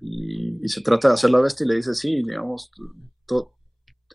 y, se trata de hacer la bestia y le dice, sí, digamos,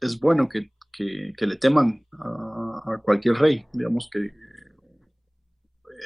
es bueno que, le teman a, cualquier rey, digamos que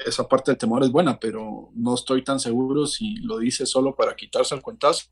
esa parte del temor es buena, pero no estoy tan seguro si lo dice solo para quitarse el cuentazo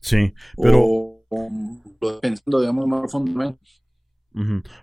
Sí, pero... pensando, digamos, más profundamente.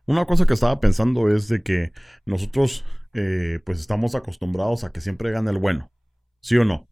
Una cosa que estaba pensando es de que nosotros eh, pues estamos acostumbrados a que siempre gane el bueno, ¿sí o no?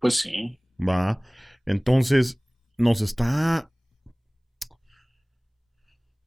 Pues sí. Va. Entonces, nos está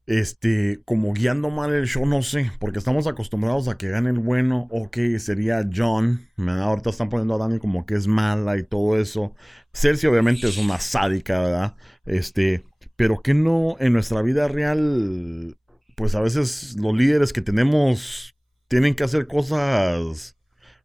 este, como guiando mal el show, no sé, porque estamos acostumbrados a que gane el bueno, ok, sería John, ahorita están poniendo a Dani como que es mala y todo eso. Cersei obviamente es una sádica, ¿verdad? Este, pero que no en nuestra vida real, pues a veces los líderes que tenemos tienen que hacer cosas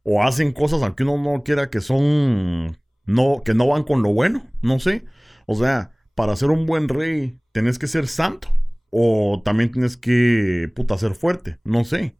o hacen cosas aunque uno no quiera que son, no, que no van con lo bueno, no sé. O sea, para ser un buen rey, tenés que ser santo. O también tienes que, puta, ser fuerte, no sé.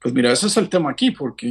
Pues mira, ese es el tema aquí, porque,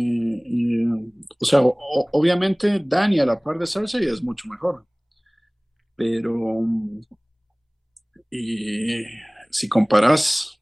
o sea, obviamente Dani a la par de Cersei es mucho mejor, pero si comparas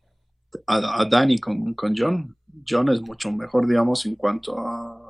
a, Dani con, con, John, John es mucho mejor, digamos, en cuanto a,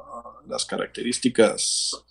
las características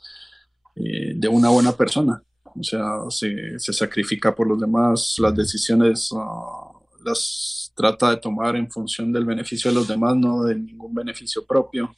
eh, de una buena persona o sea, se, se sacrifica por los demás, las decisiones ah, las trata de tomar en función del beneficio de los demás, no de ningún beneficio propio.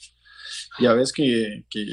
Ya ves que, que,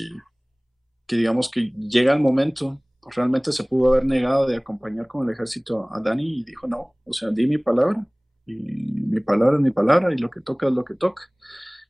que digamos que llega el momento, realmente se pudo haber negado de acompañar con el ejército a Dani y dijo, no, o sea, di mi palabra, y mi palabra es mi palabra y lo que toca es lo que toca.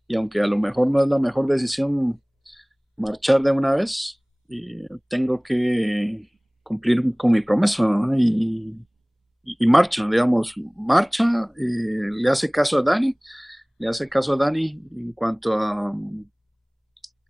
Y aunque a lo mejor no es la mejor decisión marchar de una vez, y tengo que cumplir con mi promesa y, y, marcha, digamos, marcha, eh, le hace caso a Dani, le hace caso a Dani en cuanto a um,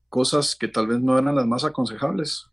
cosas que tal vez no eran las más aconsejables.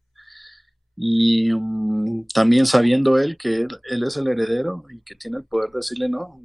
Y um, también sabiendo él que él, es el heredero y que tiene el poder de decirle no,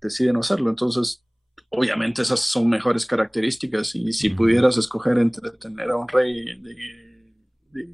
decide no hacerlo. Entonces, obviamente esas son mejores características y si pudieras escoger entre tener a un rey de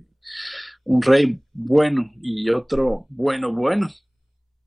un rey bueno y otro bueno, bueno,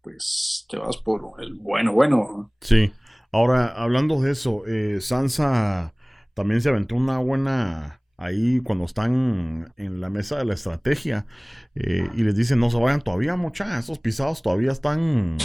pues te vas por el bueno, bueno. Sí. Ahora, hablando de eso, eh, Sansa también se aventó una buena ahí cuando están en la mesa de la estrategia eh, y les dicen no se vayan todavía mucha, esos pisados todavía están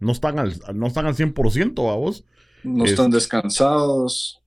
no están al, no están al 100% vos no están descansados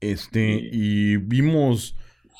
este y vimos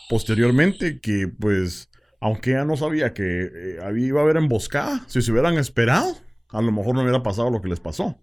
posteriormente que pues aunque ya no sabía que eh, iba a haber emboscada, si se hubieran esperado, a lo mejor no hubiera pasado lo que les pasó.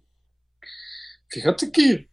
Fíjate que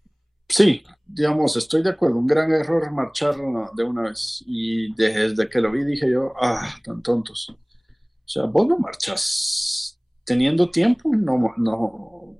sí, digamos, estoy de acuerdo, un gran error marchar de una vez. Y desde que lo vi dije yo, ah, tan tontos. O sea, vos no marchas teniendo tiempo, no, no,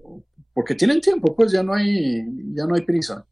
porque tienen tiempo, pues ya no hay, ya no hay prisa.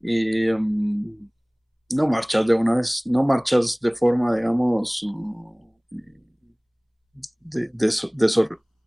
Y, um, no marchas de una vez, no marchas de forma, digamos,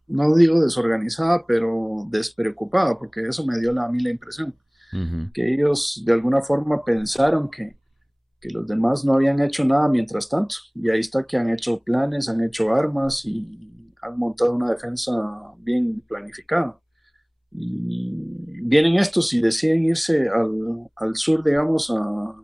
no digo desorganizada, pero despreocupada, porque eso me dio a mí la impresión, que ellos de alguna forma pensaron que, que los demás no habían hecho nada mientras tanto, y ahí está que han hecho planes, han hecho armas y han montado una defensa bien planificada. Y vienen estos y deciden irse al, al sur, digamos, a,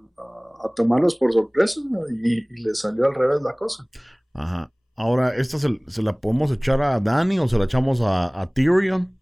a tomarlos por sorpresa y, le salió al revés la cosa. Ajá. Ahora, ¿esta se, la podemos echar a Dani o se la echamos a, Tyrion?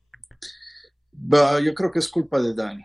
yo creo que es culpa de Dani.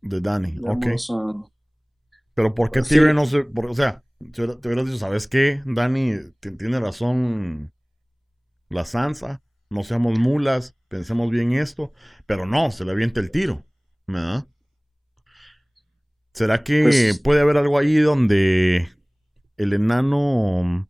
De Dani, ok. Pero ¿por qué Tyrion no se... o sea, te hubieras dicho, ¿sabes qué? Dani tiene razón la Sansa. No seamos mulas, pensemos bien esto. Pero no, se le avienta el tiro. ¿Verdad? ¿Será que pues puede haber algo ahí donde el enano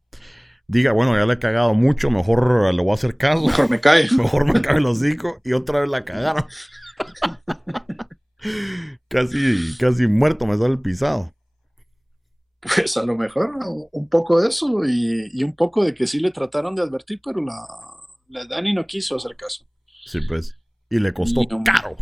diga, bueno, ya le he cagado mucho, mejor le voy a hacer caso? Mejor me cae. Mejor me cae el hocico y otra vez la cagaron. casi, casi muerto me sale el pisado. Pues a lo mejor un poco de eso y, un poco de que sí le trataron de advertir, pero la, la Dani no quiso hacer caso. Sí, pues. Y le costó caro.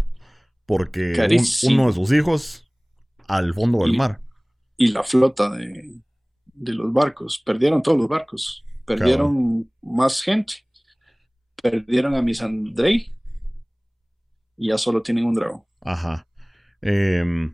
Porque uno de sus hijos al fondo del mar. Y la flota de, los barcos, perdieron todos los barcos, perdieron más gente, perdieron a Misandrei y ya solo tienen un dragón. Ajá. Eh,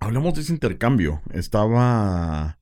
hablamos de ese intercambio. Estaba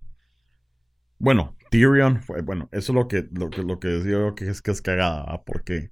bueno, Tyrion fue, bueno, eso es lo que, lo que, lo que decía yo que es que es cagada, porque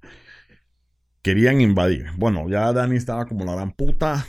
querían invadir. Bueno, ya Dani estaba como la gran puta,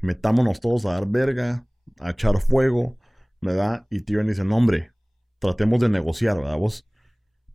metámonos todos a dar verga, a echar fuego, ¿verdad? Y Tyrion dice, no hombre, tratemos de negociar, ¿verdad? Vos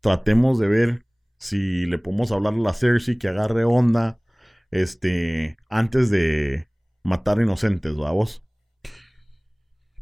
tratemos de ver si le podemos hablar a la Cersei que agarre onda, este, antes de matar inocentes, ¿verdad? Vos.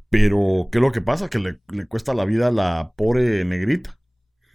Pero, ¿qué es lo que pasa? Que le, cuesta la vida a la pobre negrita.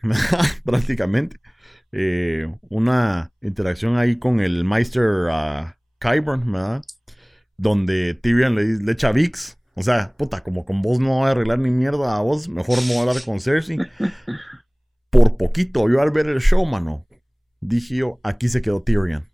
Prácticamente. Eh, una interacción ahí con el Meister uh, Kyburn, ¿verdad? Donde Tyrion le, le echa VIX. O sea, puta, como con vos no va a arreglar ni mierda a vos, mejor no voy a hablar con Cersei. Por poquito, yo al ver el show, mano, dije yo, aquí se quedó Tyrion.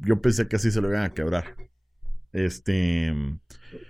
Yo pensé que así se lo iban a quebrar. Este.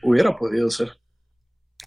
Hubiera podido ser.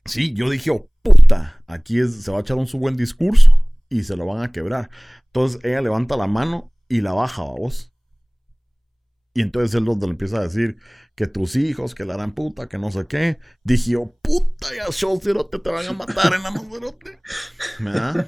Sí, yo dije, oh, puta, aquí se va a echar un su buen discurso y se lo van a quebrar. Entonces ella levanta la mano y la baja, vos. Y entonces él le empieza a decir que tus hijos, que la harán puta, que no sé qué. Dije yo, puta, ya Cerote te van a matar en la Cerote.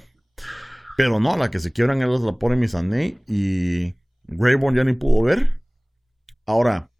Pero no, la que se quiebran es la pone Missandei y Greyborn ya ni pudo ver. Ahora,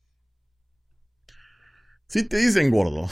si te dicen gordo,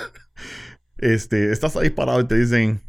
este, estás ahí parado y te dicen,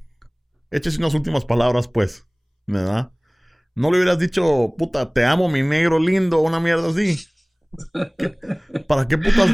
échese unas últimas palabras, pues, ¿verdad? No le hubieras dicho, puta, te amo, mi negro lindo, una mierda así. ¿Para qué putas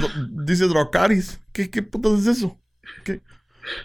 dice Dracaris? ¿Qué, ¿Qué putas es eso? ¿Qué,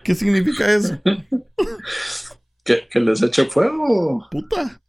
qué significa eso? ¿Que, que les eche fuego. Puta.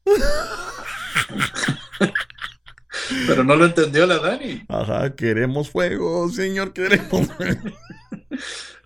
Pero no lo entendió la Dani. Ajá, queremos fuego, señor, queremos fuego.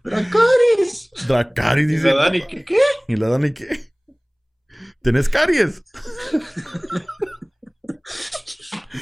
Dracaris. Dracaris dice. ¿Y la Dani qué? qué? ¿Y la Dani qué? ¿Tenés caries?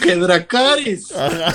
¡Que Dracaris! Ajá.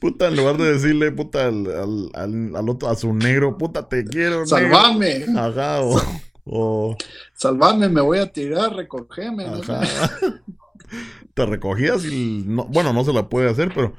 Puta, en lugar de decirle, puta, al, al, al, otro, a su negro, puta, te quiero. Salvame. Ajá, o, o... Salvame, me voy a tirar, recogeme. Ajá. te recogías y, no, bueno, no se la puede hacer, pero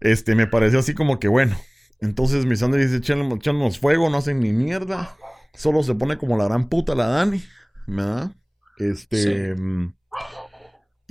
este, me pareció así como que, bueno, entonces mi Sandra dice, echámonos fuego, no hacen ni mierda. Solo se pone como la gran puta la Dani, ¿verdad? Este... Sí.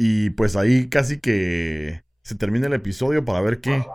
Y pues ahí casi que se termina el episodio para ver qué,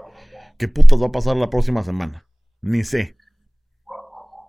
qué putas va a pasar la próxima semana. Ni sé.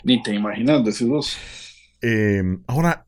Ni te imaginas, decís vos. Eh, ahora,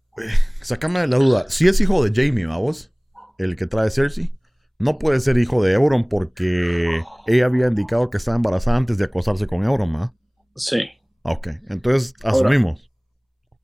sacame de la duda. Si es hijo de Jamie, vos? El que trae Cersei. No puede ser hijo de Euron porque ella había indicado que estaba embarazada antes de acostarse con Euron, ¿ah? Sí. Ok, entonces asumimos.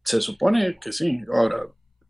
se supone que sí. Ahora,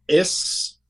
es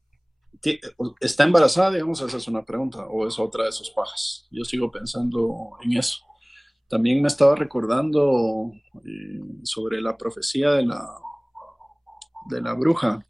¿Está embarazada? Digamos, esa es una pregunta, o es otra de sus pajas. Yo sigo pensando en eso. También me estaba recordando eh, sobre la profecía de la, de la bruja.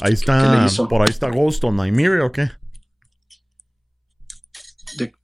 ahí está, por ahí está Ghost o Nightmare o qué?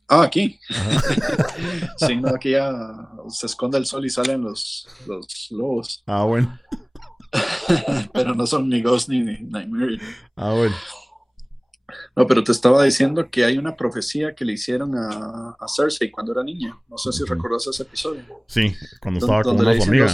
ah, aquí. sí, no, aquí ya se esconde el sol y salen los, los lobos. Ah, bueno. pero no son ni Ghost ni Nightmare. Ah, bueno. No, pero te estaba diciendo que hay una profecía que le hicieron a, a Cersei cuando era niña. No sé si recuerdas ese episodio. Sí, cuando estaba con una amiga.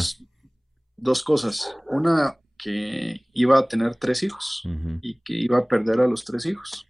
Dos, cosas. Una, que iba a tener tres hijos y que iba a perder a los tres hijos.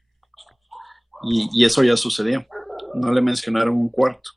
Y, y, eso ya sucedió. No le mencionaron un cuarto.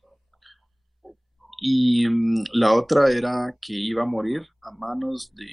Y mm, la otra era que iba a morir a manos de,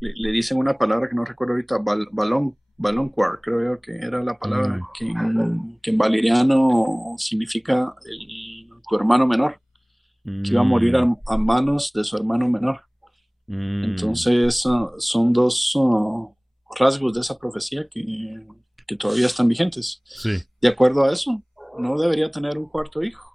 le, dicen una palabra que no recuerdo ahorita, balón, balón creo yo que era la palabra, mm. que, en, que, en, valeriano significa el, tu hermano menor, que iba a morir a, mm. manos de su hermano menor. Entonces uh, son dos uh, rasgos de esa profecía que, que todavía están vigentes. Sí. De acuerdo a eso, no debería tener un cuarto hijo.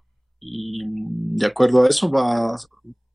Y de acuerdo a eso va,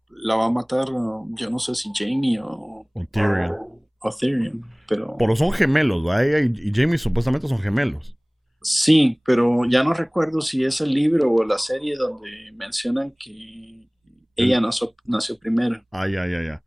la va a matar, yo no sé si Jamie o, o Tyrion. O, Tyrion, pero... Pero son gemelos, ¿verdad? Y, Jamie supuestamente son gemelos. Sí, pero ya no recuerdo si es el libro o la serie donde mencionan que ella nació, nació primero. Ah, ya, ya, ya.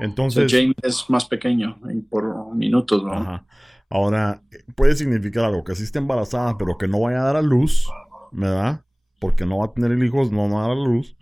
Entonces... Jamie es más pequeño por minutos, ¿no? Ajá. Ahora, puede significar algo, que sí esté embarazada, pero que no vaya a dar a luz, ¿verdad? Porque no va a tener hijos, no va a dar a luz.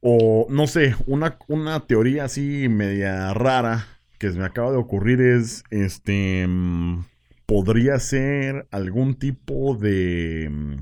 O no sé, una, una teoría así media rara que se me acaba de ocurrir es, este, mm, podría ser algún tipo de mm,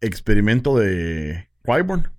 experimento de Qyburn.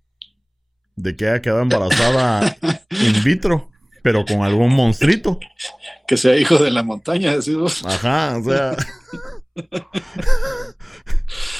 De que haya quedado embarazada in vitro, pero con algún monstruito. Que sea hijo de la montaña, decimos. Ajá, o sea.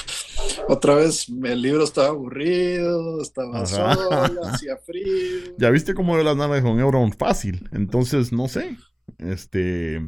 Otra vez el libro estaba aburrido, estaba solo, hacía frío. Ya viste cómo las naves con Euron fácil. Entonces, no sé. Este.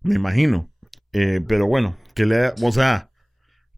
Me imagino. Eh, pero bueno, que le, o sea,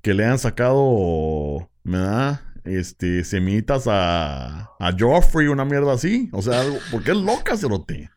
que le han sacado, ¿me da? Este, semitas a, a Joffrey, una mierda así. O sea, algo, porque es loca, Cerote.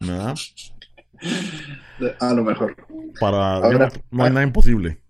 ¿Me da? A lo mejor. Para, no, hay nada imposible.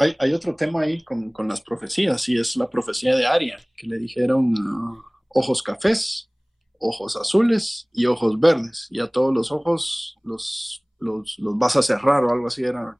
Hay, hay, otro tema ahí con, con, las profecías, y es la profecía de Aria, que le dijeron uh, ojos cafés, ojos azules y ojos verdes. Y a todos los ojos los los, vas a cerrar o algo así era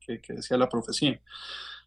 que, decía la profecía.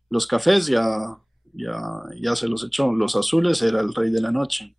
Los cafés ya, ya, ya se los echó, los azules era el rey de la noche.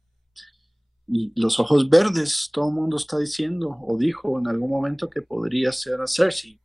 Y los ojos verdes, todo el mundo está diciendo o dijo en algún momento que podría ser a Cersei.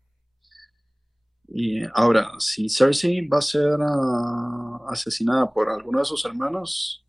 Y ahora, si Cersei va a ser ah, asesinada por alguno de sus hermanos,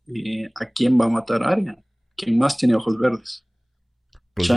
¿a quién va a matar Arya? ¿Quién más tiene ojos verdes? Pues,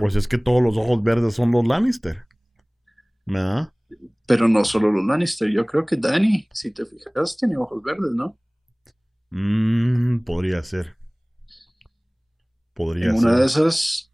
pues, es que todos los ojos verdes son los Lannister. ¿Verdad? Pero no solo los Lannister. Yo creo que Danny, si te fijas, tiene ojos verdes, ¿no? Mm, podría ser. Podría en ser. Una de esas,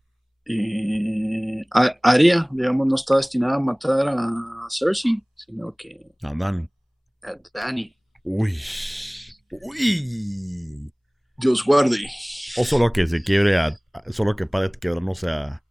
eh, Arya, digamos, no está destinada a matar a Cersei, sino que. A Danny. A Danny. Uy. Uy. Dios guarde. O solo que se quiebre a. Solo que pare de quebrarnos a.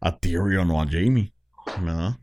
A Tyrion o a Jamie. ¿Verdad?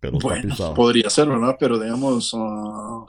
Pero bueno, podría ser, ¿verdad? Pero digamos. Uh,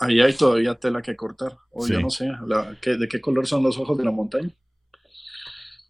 ahí hay todavía tela que cortar. O yo no sé. ¿De qué color son los ojos de la montaña?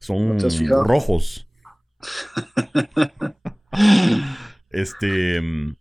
Son rojos. Este. Mm,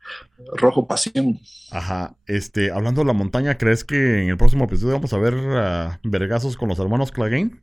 Rojo pasión. Ajá. Este, hablando de la montaña, ¿crees que en el próximo episodio vamos a ver uh, vergazos con los hermanos Clegane?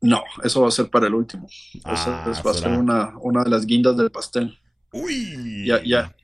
No, eso va a ser para el último. Ah, va a ser una, una, de las guindas del pastel. Uy. Ya, ya,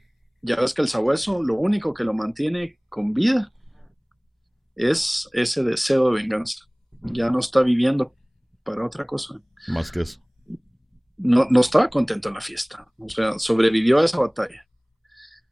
ya ves que el sabueso, lo único que lo mantiene con vida es ese deseo de venganza. Ya no está viviendo para otra cosa. Más que eso no, no, estaba contento en la fiesta. O sea, sobrevivió a esa batalla.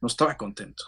No estaba contento.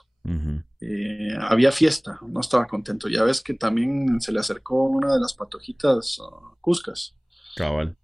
Eh, había fiesta, no estaba contento. Ya ves que también se le acercó una de las patojitas uh, cuscas. Cabal.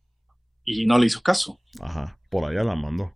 Y no le hizo caso. Ajá, por allá la mandó.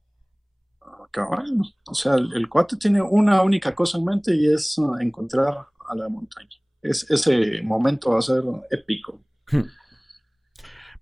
Ah, cabal. O sea, el, cuate tiene una única cosa en mente y es uh, encontrar a la montaña. Es, ese momento va a ser épico.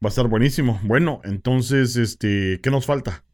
Va a estar buenísimo. Bueno, entonces, este, ¿qué nos falta?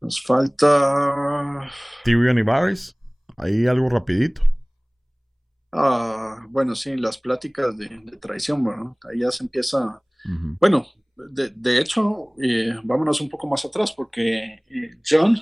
Nos falta. Tyrion y Varys. Ahí algo rapidito. Ah, bueno, sí, las pláticas de, traición, bueno, ahí ya se empieza. Bueno, de, hecho, eh, vámonos un poco más atrás, porque eh, John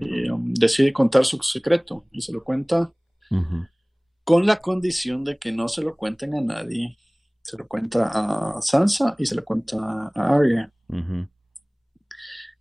eh, decide contar su secreto y se lo cuenta con la condición de que no se lo cuenten a nadie se lo cuenta a Sansa y se lo cuenta a Arya.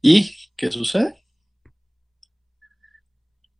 ¿Y qué sucede?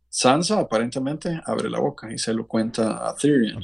Sansa aparentemente abre la boca y se lo cuenta a Tyrion.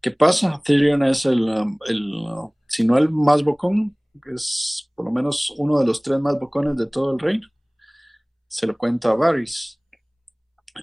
¿Qué pasa? Tyrion es el, um, el, uh, si no el más bocón, es por lo menos uno de los tres más bocones de todo el reino. Se lo cuenta a Varys.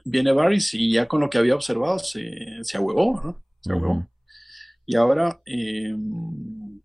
Viene Varys y ya con lo que había observado se, se ahuevó, ¿no? Se ahuevó. Y ahora eh,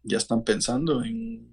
ya están pensando en,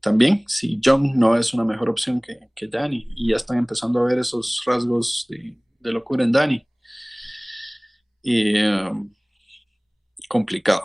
también si John no es una mejor opción que, que Danny. Y ya están empezando a ver esos rasgos de, locura en Danny. Y um, complicado.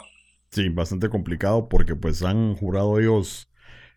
Sí, bastante complicado porque pues han jurado ellos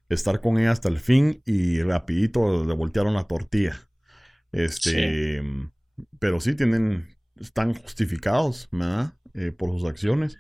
estar con ella hasta el fin y rapidito le voltearon la tortilla. Este, pero sí tienen, están justificados, ¿verdad? Eh, por sus acciones.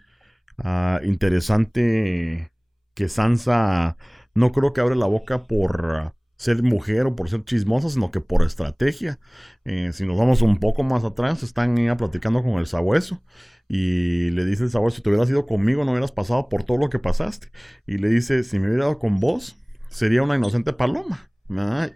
Ah, interesante que Sansa no creo que abre la boca por ser mujer o por ser chismosa, sino que por estrategia. Eh, si nos vamos un poco más atrás, están ya platicando con el sabueso y le dice el sabueso, si te hubieras ido conmigo no hubieras pasado por todo lo que pasaste. Y le dice, si me hubiera ido con vos, sería una inocente paloma.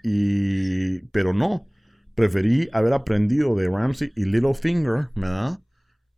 Y, pero no, preferí haber aprendido de Ramsey y Littlefinger, ¿verdad?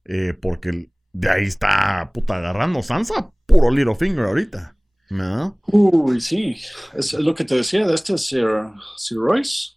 Eh, porque de ahí está puta agarrando Sansa, puro Littlefinger ahorita. ¿No? Uy, sí, es, lo que te decía de este Sir, Sir Royce.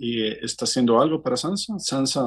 Y está haciendo algo para Sansa. Sansa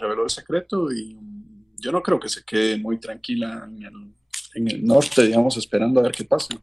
reveló el secreto y yo no creo que se quede muy tranquila en el, en el norte, digamos, esperando a ver qué pasa.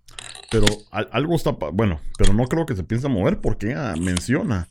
Pero algo está, bueno, pero no creo que se piense mover porque ella menciona,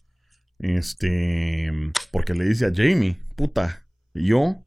este, porque le dice a Jamie, puta, yo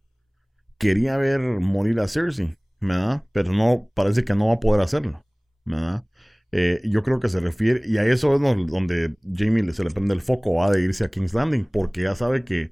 quería ver morir a Cersei, ¿verdad? Pero no, parece que no va a poder hacerlo. ¿verdad? Eh, yo creo que se refiere, y a eso es donde Jamie se le prende el foco va de irse a King's Landing, porque ya sabe que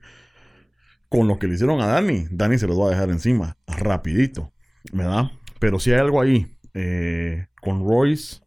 con lo que le hicieron a Danny, Danny se los va a dejar encima, rapidito, ¿verdad? Pero si hay algo ahí, eh, con Royce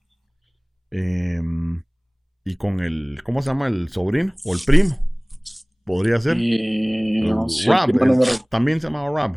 em, y con el, ¿cómo se llama? El sobrino o el primo, podría ser. Rob, también se llama Rob.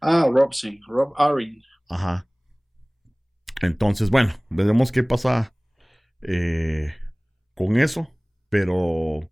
Ah, Rob, sí, Rob Arin. Ajá. Entonces, bueno, veremos qué pasa eh, con eso. Pero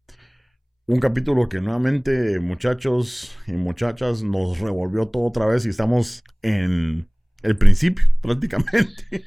un capítulo que nuevamente, muchachos y muchachas, nos revolvió todo otra vez y estamos en el principio, prácticamente.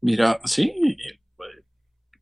Mira, sí,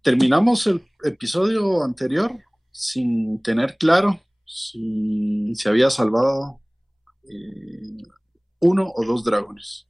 terminamos el episodio anterior sin tener claro si se había salvado eh, uno o dos dragones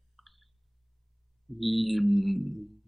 y mm,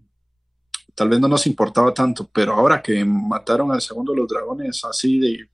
tal vez no nos importaba tanto, pero ahora que mataron al segundo de los dragones así de,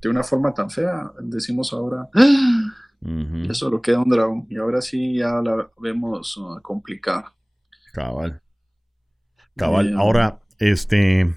de una forma tan fea, decimos ahora, ¡Ah! eso lo queda un dragón y ahora sí ya la vemos uh, complicada. Cabal. Cabal. Eh, ahora, este,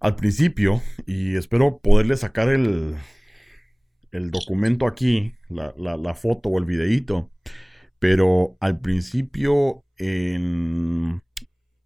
al principio, y espero poderle sacar el, el documento aquí, la, la, la foto o el videíto pero al principio, en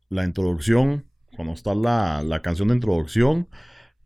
la introducción, cuando está la, canción de introducción,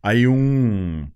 hay un,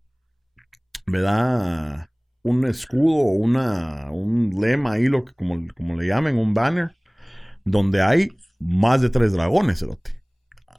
¿verdad? Un escudo, una, un lema ahí, lo que como, como le llamen, un banner, donde hay más de tres dragones, Erote.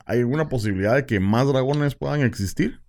¿Hay alguna posibilidad de que más dragones puedan existir?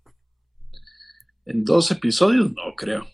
En dos episodios, no creo.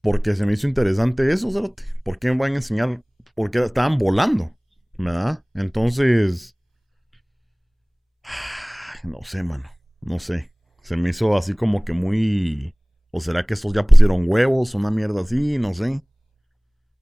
Porque se me hizo interesante eso, Cerote. ¿Por qué me van a enseñar? Porque estaban volando, ¿verdad? Entonces. No sé, mano. No sé. Se me hizo así como que muy. ¿O será que estos ya pusieron huevos? Una mierda así, no sé.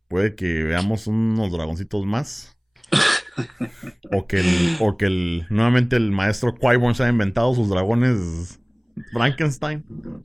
Puede que veamos unos dragoncitos más. O que el, o que el, nuevamente el maestro qui se ha inventado sus dragones Frankenstein.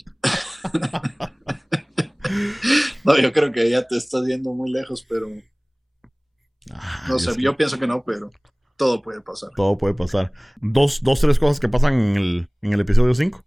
no, yo creo que ya te estás yendo muy lejos, pero. Ah, no sé, yo pienso que no, pero todo puede pasar. Todo puede pasar. Dos, dos tres cosas que pasan en el, en el episodio 5.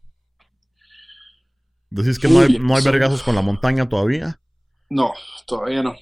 Decís que no hay, no hay vergazos con la montaña todavía. No, todavía no.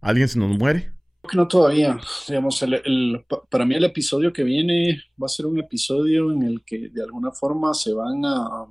¿Alguien se nos muere? Que no todavía. Digamos, para mí el episodio que viene va a ser un episodio en el que de alguna forma se van a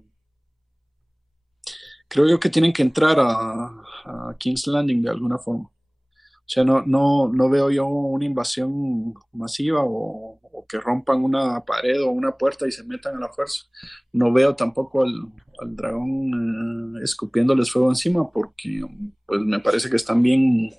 creo yo que tienen que entrar a, King's Landing de alguna forma. O sea, no, no, no veo yo una invasión masiva o, que rompan una pared o una puerta y se metan a la fuerza. No veo tampoco al, dragón eh, escupiéndoles fuego encima porque pues me parece que están bien...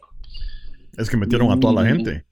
Es que metieron a toda la gente.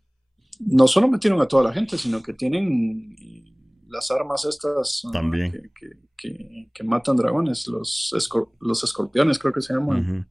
No solo metieron a toda la gente, sino que tienen las armas estas ah, También. Que, matan dragones, los, los escorpiones creo que se llaman.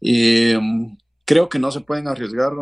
y, mm, creo que no se pueden arriesgar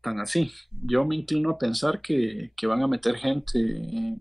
tan así. Yo me inclino a pensar que, van a meter gente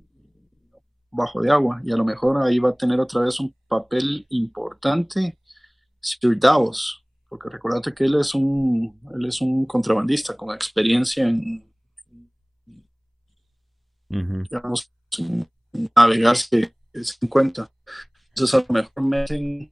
bajo de agua y a lo mejor ahí va a tener otra vez un papel importante Sir Davos, porque recordate que él es un, él es un contrabandista con experiencia en, digamos, navegar se, se cuenta. Entonces a lo mejor meten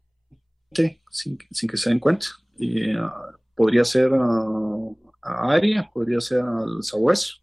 sin, sin que se den cuenta. Y, ah, podría ser a Aria, podría ser al Sabueso.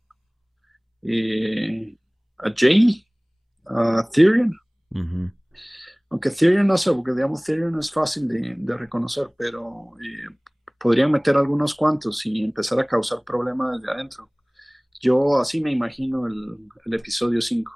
a Jay, a Tyrion. Aunque Tyrion no sé, porque digamos Tyrion es fácil de, reconocer, pero eh, podrían meter algunos cuantos y empezar a causar problemas desde adentro. Yo así me imagino el, episodio 5.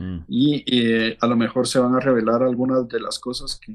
Mm. Y eh, a lo mejor se van a revelar algunas de las cosas que,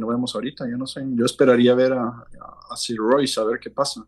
no vemos ahorita. Yo no sé. Yo esperaría ver a, a, Sir Royce a ver qué pasa.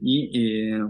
Y eh,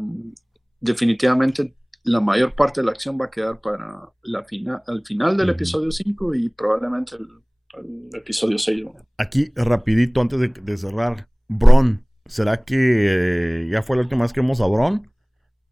definitivamente la mayor parte de la acción va a quedar para la final, al final del episodio 5 y probablemente el, episodio 6. Aquí, rapidito, antes de, cerrar, Bron, ¿será que eh, ya fue la última vez que vimos a Bron?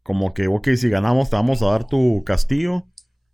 Como que, ok, si ganamos te vamos a dar tu castillo.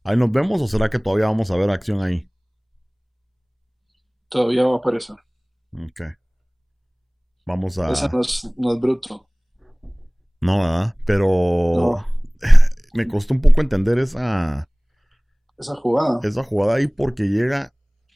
Ahí nos vemos o será que todavía vamos a ver acción ahí? Todavía va a aparecer. Ok. Vamos a... Esa no es, bruto. No, ¿verdad? Pero... me costó un poco entender esa... Esa jugada. Esa jugada ahí porque llega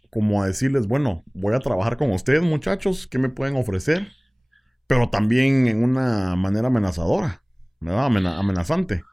como a decirles, bueno, voy a trabajar con ustedes muchachos, ¿qué me pueden ofrecer? Pero también en una manera amenazadora, ¿verdad? amenazante.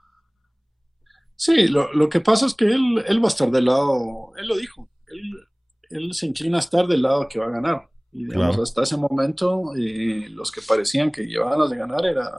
Sí, lo, que pasa es que él, él va a estar del lado, él lo dijo, él, él se inclina a estar del lado que va a ganar. Y digamos, hasta ese momento, eh, los que parecían que llevaban las de ganar era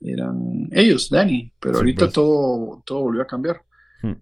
eran ellos, Danny, pero ahorita pues. todo, todo volvió a cambiar. Hmm.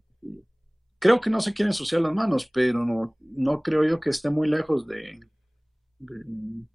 Creo que no se quieren ensuciar las manos, pero no, no creo yo que esté muy lejos de,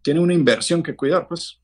Tiene una inversión que cuidar, pues.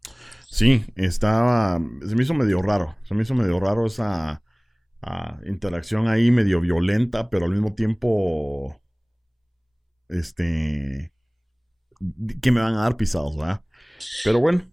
Sí, estaba. Se me hizo medio raro. Se me hizo medio raro esa ah, interacción ahí, medio violenta, pero al mismo tiempo. Este. Que me van a dar pisados, ¿verdad? Pero bueno,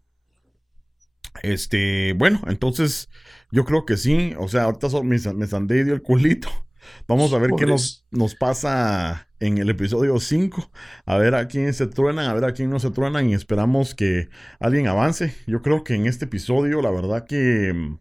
este, bueno, entonces yo creo que sí. O sea, ahorita me, me sandé dio el culito. Vamos a ver qué nos, nos, pasa en el episodio 5. A ver a quién se truenan, a ver a quién no se truenan y esperamos que alguien avance. Yo creo que en este episodio, la verdad que mm,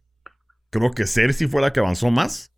creo que Cersei fue la que avanzó más,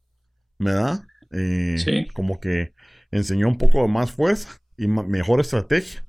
¿verdad? Eh, sí. Como que enseñó un poco más fuerza y mejor estrategia.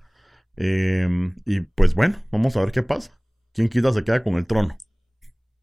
Em, y pues bueno, vamos a ver qué pasa. ¿Quién quita se queda con el trono?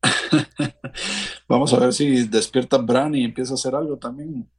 Vamos a ver si despierta Bran y empieza a hacer algo también.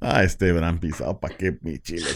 Ah, este Bran pisado, ¿para qué mi chile?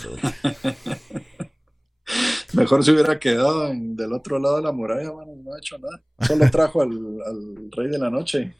Mejor se hubiera quedado del otro lado de la muralla, no ha hecho nada. Solo trajo al, al rey de la noche.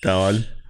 Cabal.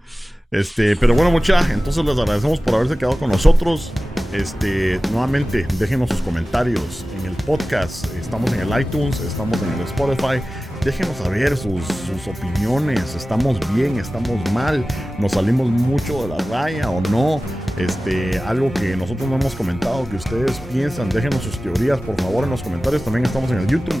Este, pero bueno, mucha, entonces les agradecemos por haberse quedado con nosotros. Este, nuevamente, déjenos sus comentarios en el podcast. Estamos en el iTunes, estamos en el Spotify. Déjenos saber sus, sus opiniones. ¿Estamos bien? ¿Estamos mal? ¿Nos salimos mucho de la raya o no? Este, algo que nosotros no hemos comentado, que ustedes piensan. Déjenos sus teorías, por favor, en los comentarios. También estamos en el YouTube.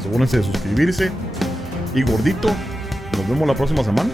Asegúrense de suscribirse. Y gordito, nos vemos la próxima semana.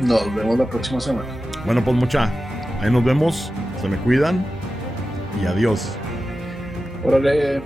Nos vemos la próxima semana. Bueno, pues mucha, ahí nos vemos. Se me cuidan. Y adiós. Órale.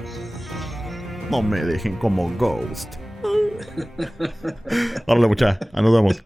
No me dejen como Ghost. Órale, mucha. Ahí nos vemos.